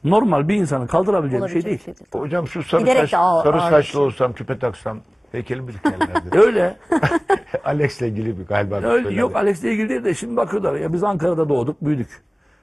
normal bir insanın kaldırabileceği bir şey değil. bir şey değil. Hocam şu sarı, Giderek saç, de sarı ağır saçlı bir olsam küpe taksam heykelim bir dikerlerdi. Öyle. Alex'le ilgili bir galiba Öyle yok Alex'le ilgili değil de şimdi bakıyorlar ya biz Ankara'da doğduk, büyüdük.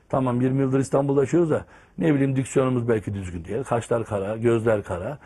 Tamam 20 yıldır İstanbul'da yaşıyoruz da ne bileyim diksiyonumuz belki düzgün değil. Kaşlar kara, gözler kara.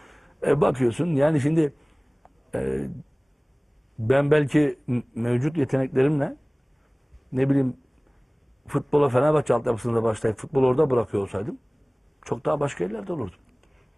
E, bakıyorsun yani şimdi e, ben belki mevcut yeteneklerimle ne bileyim futbola Fenerbahçe altyapısında başlayıp futbolu orada bırakıyor olsaydım çok daha başka yerlerde olurdum.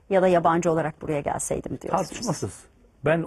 Ya da yabancı olarak buraya gelseydim diyorsunuz. Tartışmasız. Ben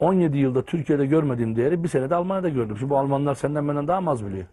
17 yılda Türkiye'de görmediğim değeri bir senede Almanya'da gördüm. Şimdi bu Almanlar senden benden daha az biliyor?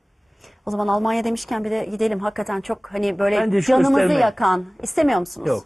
O zaman Almanya demişken bir de gidelim. Hakikaten çok hani böyle Bence hiç canımızı göstermeyin. yakan. İstemiyor musunuz? Yok.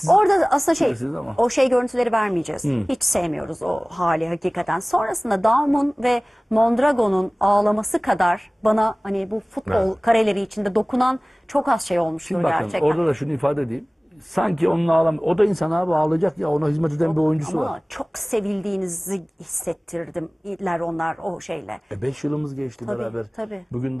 Orada aslında şey Bilirsiniz ama. o şey görüntüleri vermeyeceğiz. Hiç sevmiyoruz o hali hakikaten. Sonrasında Daum'un ve Mondragon'un ağlaması kadar bana hani bu futbol kareleri içinde dokunan çok az şey olmuştur Şimdi bakın gerçekten. orada da şunu ifade edeyim. Sanki onun ağlam o da insan abi ağlayacak ya ona hizmet eden bir oyuncusu Ama var. çok sevildiğinizi hissettirdiler onlar o şeyle. 5 yılımız geçti Tabii, beraber. tabii. Bugün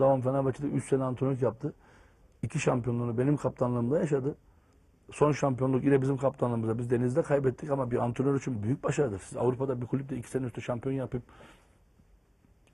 Davam Fenerbahçe'de 3 sene antrenörlük yaptı. İki şampiyonluğunu benim kaptanlığımda yaşadı. Son şampiyonluk yine bizim kaptanlığımızda. Biz denizde kaybettik ama bir antrenör için büyük başarıdır. Siz Avrupa'da bir kulüpte iki sene üstü şampiyon yapıp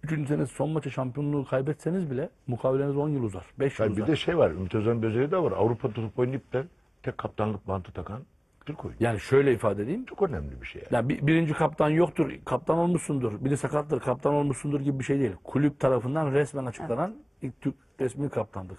üçüncü sene son maça şampiyonluğu kaybetseniz bile mukaveleniz 10 yıl uzar. 5 yıl Yani uzar. bir de şey var, Ümit Özdemir Bözeri de var. Avrupa tutup oynayıp da tek kaptanlık bantı takan Türk oyuncu. Yani şöyle ifade edeyim. Çok önemli bir şey yani. Ya bir, birinci kaptan yoktur, kaptan olmuşsundur, biri sakattır, kaptan olmuşsundur gibi bir şey değil. Kulüp tarafından resmen açıklanan ilk Türk resmi kaptandık.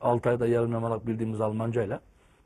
6 ayda yarım yamalak bildiğimiz Almancayla.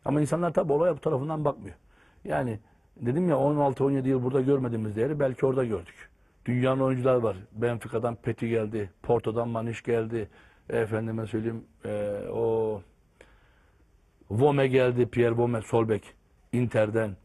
Ama insanlar tabii olaya bu tarafından bakmıyor. Yani dedim ya 16-17 yıl burada görmediğimiz değeri belki orada gördük. Dünyanın oyuncular var. Benfica'dan Peti geldi, Porto'dan Maniş geldi. Efendime söyleyeyim eee, o Vome geldi, Pierre Vome, Solbek, Inter'den.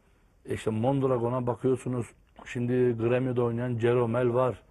E İşte Mondragon'a bakıyorsunuz. Şimdi Gremio'da oynayan Jeromel var.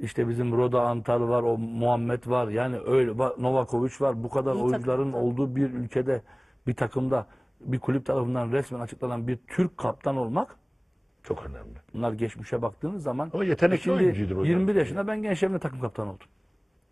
İşte bizim Roda Antal var, o Muhammed var. Yani öyle var, Novakovic var. Bu kadar İyi oyuncuların takım, olduğu bir ülkede, bir takımda, bir kulüp tarafından resmen açıklanan bir Türk kaptan olmak Çok önemli. Bunlar geçmişe baktığınız zaman. Ama yetenekli Şimdi oyuncudur hocam. 21 yaşında ben gençlerimle takım kaptanı oldum.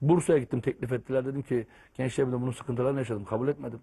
Bursa'ya gittim teklif ettiler. Dedim ki gençlerimle bunun sıkıntılarını yaşadım. Kabul etmedim.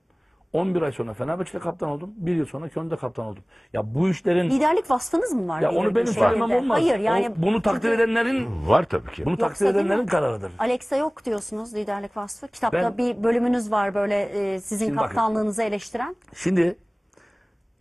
11 ay sonra Fenerbahçe'de kaptan oldum. Bir yıl sonra Köln'de kaptan oldum. Ya bu işlerin Liderlik vasfınız mı var? ya onu benim söylemem olmaz. Hayır yani. O bunu takdir çünkü edenlerin Var tabii ki. bunu takdir Yoksa değil edenlerin kararıdır. Alex'e yok diyorsunuz liderlik vasfı. Kitapta Ben- bir bölümünüz var böyle e, sizin Şimdi bakın. kaptanlığınızı eleştiren. Şimdi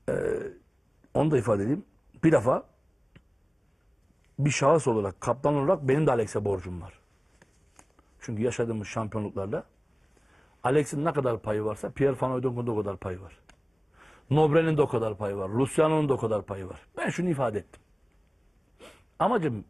e, onu da ifade edeyim. Bir defa bir şahıs olarak, kaptan olarak benim de Alex'e borcum var. Çünkü yaşadığımız şampiyonluklarda Alex'in ne kadar payı varsa Pierre Van Hooydonk'un da o kadar payı var. Nobre'nin de o kadar payı var. Luciano'nun da o kadar payı var. Ben şunu ifade ettim. Amacım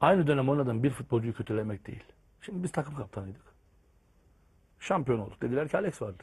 aynı dönem oynadığım bir futbolcuyu kötülemek değil. Şimdi biz takım kaptanıydık. Şampiyon olduk. Dediler ki Alex vardı.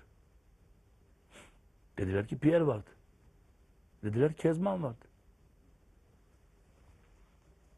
Dediler ki Pierre vardı. Dediler Kezman vardı.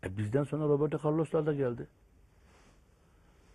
E bizden sonra Roberto Carlos'lar da geldi.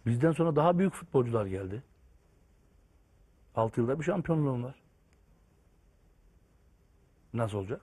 Bizden sonra daha büyük futbolcular geldi. 6 yılda bir şampiyonluğum var. Nasıl olacak?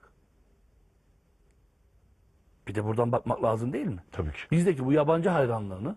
Bir de buradan bakmak lazım değil mi? Tabii ki. Bizdeki bu yabancı hayranlığını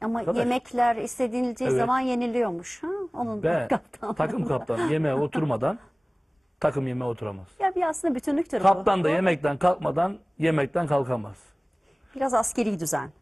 Ama Arkadaş. yemekler istediğinildiği Evet. zaman yeniliyormuş. Ha? Onun ben kaptan. takım kaptanı yemeğe oturmadan takım yemeğe oturamaz. Ya bir aslında bütünlüktür bu. Kaptan da yemekten kalkmadan yemekten kalkamaz. Biraz askeri düzen.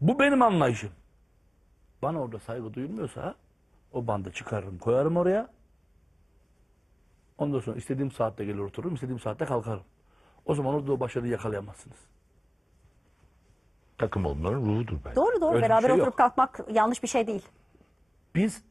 Bu benim anlayışım. Bana orada saygı duyulmuyorsa o bandı çıkarırım koyarım oraya. Ondan sonra istediğim saatte gelir otururum, istediğim saatte kalkarım. O zaman orada o başarıyı yakalayamazsınız. Takım olmanın ruhudur bence. Doğru doğru Öyle bir beraber şey oturup yok. kalkmak yanlış bir şey değil. Biz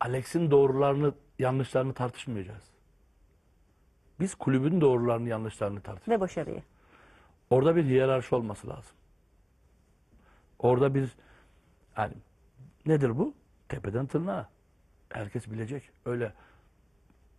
Alex'in doğrularını, yanlışlarını tartışmayacağız. Biz kulübün doğrularını, yanlışlarını tartışacağız. Ve başarıyı. Orada bir hiyerarşi olması lazım. Orada bir yani nedir bu? Tepeden tırnağa. Herkes bilecek. Öyle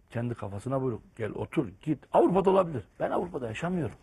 kendi kafasına buyruk. Gel otur git. Avrupa'da olabilir. Ben Avrupa'da yaşamıyorum.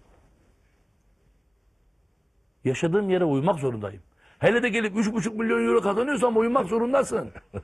Yaşadığım yere uymak zorundayım. Hele de gelip 3,5 milyon euro kazanıyorsam uyumak zorundasın.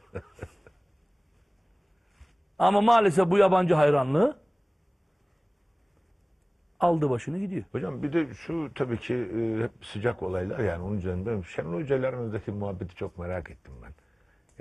Ama maalesef bu yabancı hayranlığı aldı başını gidiyor. Hocam bir de şu tabii ki e, hep sıcak olaylar yani onun üzerinde Şenol Hoca'larınızdaki muhabbeti çok merak ettim ben.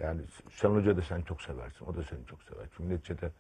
Yani Şenol Hoca da sen çok seversin, o da seni çok sever. Çünkü neticede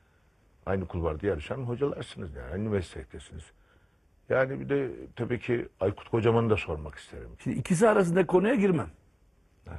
aynı kulvarda yarışan hocalarsınız yani, aynı meslektesiniz. Yani bir de tabii ki Aykut Kocaman'ı da sormak isterim. Şimdi ikisi arasındaki konuya girmem. Evet.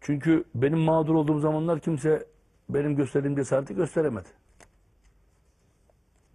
Çünkü benim mağdur olduğum zamanlar kimse benim gösterdiğim cesareti gösteremedi.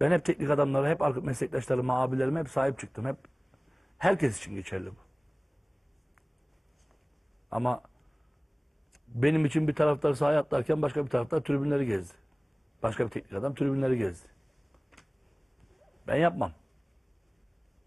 Ben hep teknik adamlara, hep meslektaşlarıma, abilerime hep sahip çıktım. Hep herkes için geçerli bu. Ama benim için bir taraftar sahaya atlarken başka bir taraftar tribünleri gezdi. Başka bir teknik adam tribünleri gezdi. Ben yapmam.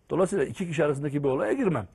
Dolayısıyla iki kişi arasındaki bir olaya girmem.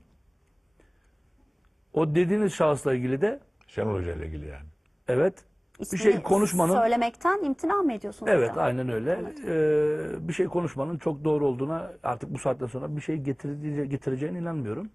O dediğiniz şahısla ilgili de Şenol Hoca ile ilgili yani. evet bir şey konuşmanın Söylemekten imtina mı ediyorsunuz evet hocam? aynen öyle Ee, bir şey konuşmanın çok doğru olduğuna artık bu saatten sonra bir şey getirece- getireceğine inanmıyorum.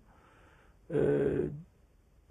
Ee,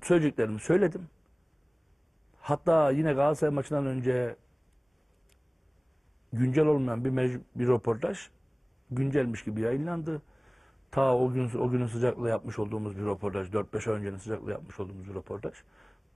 söyleyeceklerimi söyledim. Hatta yine Galatasaray maçından önce güncel olmayan bir bir röportaj güncelmiş gibi yayınlandı. Ta o gün o günün sıcaklığı yapmış olduğumuz bir röportaj, 4-5 ay öncenin sıcaklığı yapmış olduğumuz bir röportaj.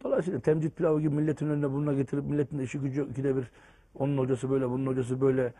Dolayısıyla temcit pilavı gibi milletin önüne burnuna getirip milletin işi gücü ikide bir onun hocası böyle, bunun hocası böyle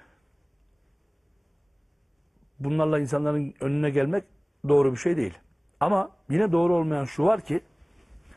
bunlarla insanların önüne gelmek doğru bir şey değil. Ama yine doğru olmayan şu var ki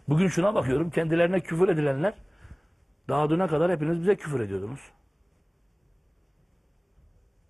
bugün şuna bakıyorum kendilerine küfür edilenler daha düne kadar hepiniz bize küfür ediyordunuz.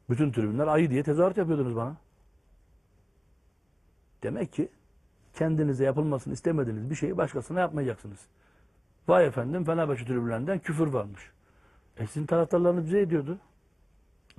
Bütün tribünler ayı diye tezahürat yapıyordunuz bana. Demek ki kendinize yapılmasını istemediğiniz bir şeyi başkasına yapmayacaksınız. Vay efendim Fenerbahçe tribünlerinden küfür varmış. E sizin taraftarlarınız bize ediyordu.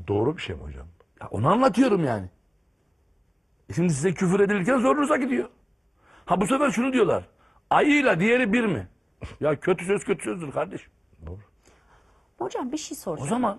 Doğru bir şey mi hocam? Ya onu anlatıyorum yani. E şimdi size küfür edilirken zorunuza gidiyor. Ha bu sefer şunu diyorlar. Ayıyla diğeri bir mi? ya kötü söz kötü sözdür kardeşim. Doğru. Hocam bir şey O soracağım. zaman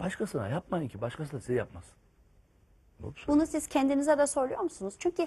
başkasına yapmayın ki başkası da size yapmasın. Bunu siz kendinize de soruyor musunuz? Çünkü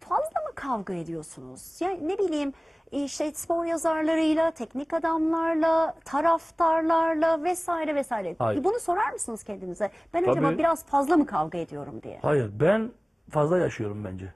fazla mı kavga ediyorsunuz? Yani ne bileyim işte spor yazarlarıyla, teknik adamlarla, taraftarlarla vesaire vesaire. Hayır. Bir Bunu sorar mısınız kendinize? Ben Tabii. acaba biraz fazla mı kavga ediyorum diye. Hayır ben fazla yaşıyorum bence.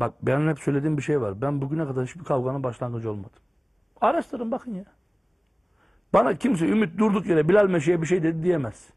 Bak benim hep söylediğim bir şey var. Ben bugüne kadar hiçbir kavganın başlangıcı olmadım. Araştırın bakın ya. Bana kimse Ümit durduk yere Bilal Meşe'ye bir şey dedi diyemez.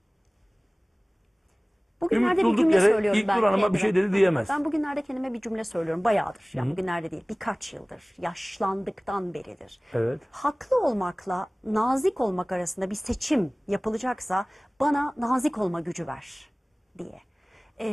Bugünlerde Ümit bir cümle yere söylüyorum ilk ben Nur Hanım'a bir şey dedi diyemez. Ben bugünlerde kendime bir cümle söylüyorum. Bayağıdır. Yani bugünlerde değil. Birkaç yıldır. Yaşlandıktan beridir. Evet. Haklı olmakla nazik olmak arasında bir seçim yapılacaksa bana nazik olma gücü ver diye. Ee,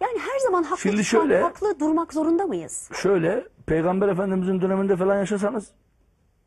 yani her zaman haklı, Şimdi şöyle- haklı durmak zorunda mıyız? Şöyle Peygamber Efendimizin döneminde falan yaşasanız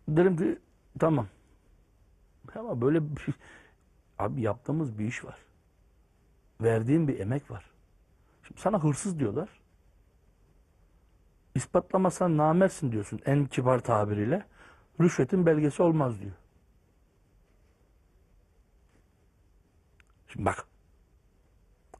derim ki tamam. Ama böyle bir şey. Abi yaptığımız bir iş var. Verdiğim bir emek var. Şimdi sana hırsız diyorlar. İspatlamazsan namersin diyorsun en kibar tabiriyle. Rüşvetin belgesi olmaz diyor. Şimdi bak.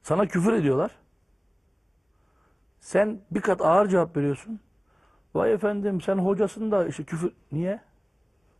Sana küfür ediyorlar. Sen bir kat ağır cevap veriyorsun. Vay efendim sen hocasın da işte küfür... Niye?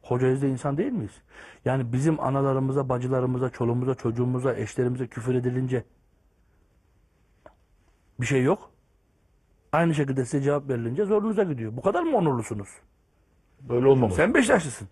Hocayız da insan değil miyiz? Yani bizim analarımıza, bacılarımıza, çoluğumuza, çocuğumuza, eşlerimize küfür edilince bir şey yok. Aynı şekilde size cevap verilince zorunuza gidiyor. Bu kadar mı onurlusunuz? Böyle olmaması. Sen Beşiktaşlısın.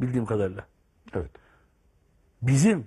Bildiğim kadarıyla. Evet. Bizim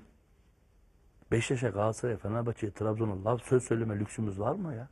Beşiktaş'a, Galatasaray'a, Fenerbahçe'ye, Trabzon'a laf söz söyleme lüksümüz var mı ya?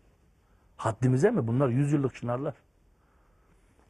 Haddimize mi? Bunlar yüz yıllık çınarlar.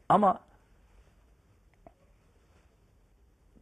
Ama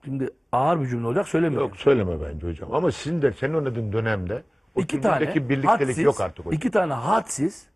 şimdi ağır bir cümle olacak söylemiyorum. Yok söyleme bence hocam. Ama sizin de senin oynadığın dönemde o iki tane birliktelik hadsiz, yok artık hocam. iki tane hadsiz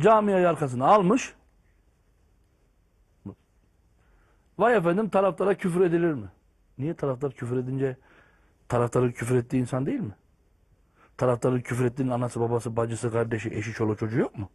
camiye arkasına almış. Vay efendim taraftara küfür edilir mi? Niye taraftar küfür edince taraftarın küfür ettiği insan değil mi? Taraftarın küfür ettiğinin anası, babası, bacısı, kardeşi, eşi, çoluğu, çocuğu yok mu?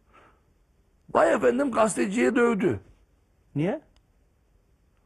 Vay efendim gazeteciye dövdü. Niye?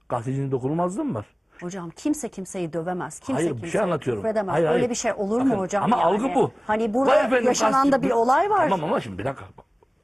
Gazetecinin dokunulmazlığı mı var? Hocam kimse kimseyi dövemez. Kimse Hayır, bir şey anlatıyorum. küfredemez. Hayır, Öyle hayır. bir şey olur Bakın, mu hocam? Ama algı bu. Hani burada Vay efendim, yaşanan da bir olay var. Tamam ama şimdi bir dakika.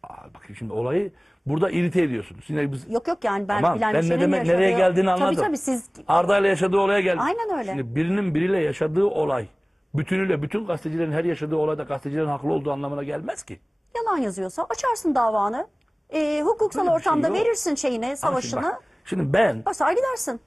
Aa, bakın şimdi olayı burada irite ediyorsunuz. Şimdi biz Yok yok yani ben Tamam, Bilal ben ne demek nereye yaşadığı- geldiğini anladım. Tabii tabii siz Arda ile yaşadığı olaya geldik. Aynen öyle. Şimdi birinin biriyle yaşadığı olay bütünüyle bütün gazetecilerin her yaşadığı olayda gazetecilerin haklı olduğu anlamına gelmez ki. yalan yazıyorsa açarsın davanı. E, hukuksal Böyle bir şey ortamda yok. verirsin şeyini, Ama savaşını. Şimdi, bak, şimdi ben Basar gidersin.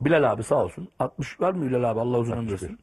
Bilal abi sağ olsun 60 var mı Bilal abi Allah uzun ömür versin.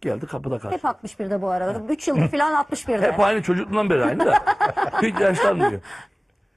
Geldi kapıda karşı. Hep 61'de bu arada. 3 yıldır falan 61'de. Hep aynı çocukluğundan beri aynı da. Hiç yaşlanmıyor.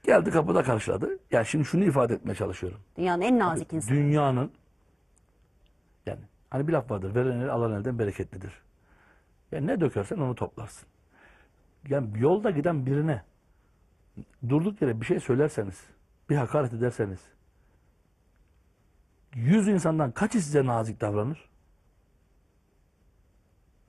Geldi kapıda karşıladı. Yani şimdi şunu ifade etmeye çalışıyorum. Dünyanın en nazik insanı. Dünyanın yani hani bir laf vardır. Veren el alan elden bereketlidir. Yani ne dökersen onu toplarsın. Yani yolda giden birine durduk yere bir şey söylerseniz, bir hakaret ederseniz yüz insandan kaçı size nazik davranır?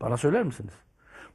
Bana söyler misiniz?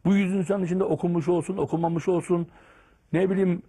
Bu yüz insanın içinde okumuş olsun, okumamış olsun, ne bileyim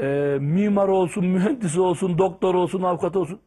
e, mimar olsun, mühendis olsun, doktor olsun, avukat olsun.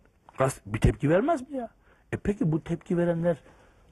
Bir tepki vermez mi ya? E peki bu tepki verenler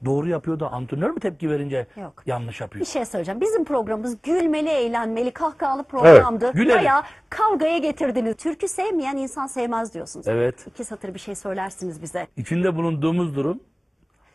doğru yapıyor da antrenör mü tepki verince Yok. yanlış yapıyor? Bir şey söyleyeceğim. Bizim programımız gülmeli, eğlenmeli, kahkahalı programdı. gülelim. Bayağı kavgaya getirdiniz. Türkü sevmeyen insan sevmez diyorsunuz. Evet. İki satır bir şey söylersiniz bize. İçinde bulunduğumuz durum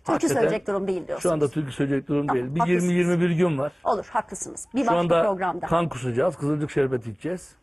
Türkü hakikaten söyleyecek durum değil diyorsunuz. Şu anda türkü söyleyecek durum Tamam, değil. Bir haklısınız. 20-21 gün var. Olur, haklısınız. Bir Şu başka anda programda. kan kusacağız, kızılcık şerbeti içeceğiz.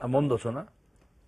Ama ondan sonra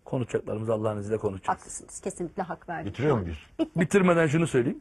konuşacaklarımızı Allah'ın izniyle konuşacağız. Haklısınız. Kesinlikle hak verdim. Bitiriyor muyuz? Bitirmeden şunu söyleyeyim.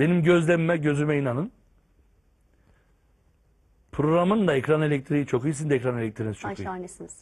Benim gözlemime, gözüme inanın. Programın da ekran elektriği çok iyi, sizin de ekran elektriğiniz çok Ay iyi. şahanesiniz.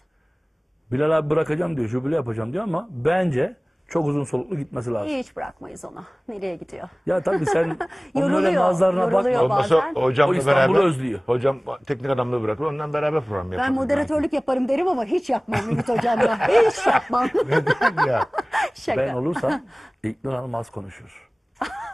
Bilal abi bırakacağım diyor, şu yapacağım diyor ama bence çok uzun soluklu gitmesi lazım. Hiç bırakmayız onu. Nereye gidiyor? Ya tabii sen onun öyle yoruluyor. bakma. Olmasa O hocamla İstanbul'u beraber özlüyor. hocam teknik adamla bırakır ondan beraber program yapalım. Ben moderatörlük yaparım derim ama hiç yapmam Ümit Hocam'la. Hiç yapmam. Neden ya? Şaka. Ben olursam İlknur Hanım az konuşur.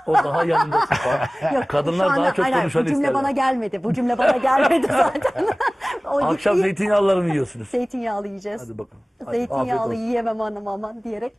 O daha yanında. Yok, Kadınlar anda- daha çok hayır, hayır, konuşan Bu cümle isterler. bana gelmedi. Bu cümle bana gelmedi zaten. o Akşam gitti. zeytinyağlılarını yiyorsunuz. Zeytinyağlı yiyeceğiz. Hadi bakalım. Hadi, afiyet Zeytinyağlı olsun. yiyemem anam aman diyerek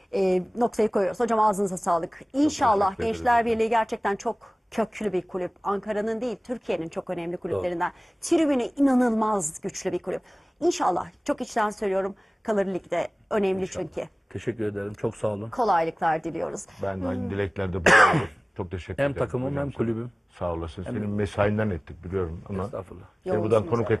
e, noktayı koyuyoruz. Hocam ağzınıza sağlık. İnşallah teşekkür Gençler. Birliği gerçekten çok köklü bir kulüp. Ankara'nın değil Türkiye'nin çok önemli kulüplerinden. Tribünü inanılmaz güçlü bir kulüp. İnşallah çok içten söylüyorum kalır ligde önemli çünkü. Teşekkür ederim. Çok sağ olun. Kolaylıklar diliyoruz. Ben de aynı dileklerde bulunuyorum. Çok teşekkür Hem ederim. takımım hocam hem kulübüm. Sağ olasın. Senin mesainden ettik biliyorum ama Estağfurullah. seni buradan konuk evet.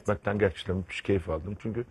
etmekten gerçekten müthiş keyif aldım. Çünkü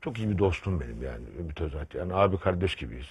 çok iyi bir dostum benim yani Ümit Özat. Yani abi kardeş gibiyiz.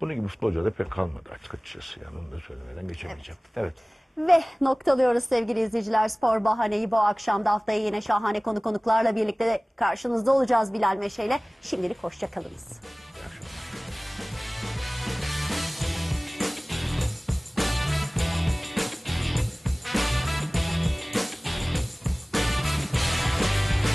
Bunun gibi futbolcu da pek kalmadı açık açıkçası. Yani onu da söylemeden geçemeyeceğim. Evet. Ve noktalıyoruz sevgili izleyiciler. Spor Bahane'yi bu akşam da haftaya yine şahane konu konuklarla birlikte karşınızda olacağız Bilal Meşe ile. Şimdilik hoşçakalınız.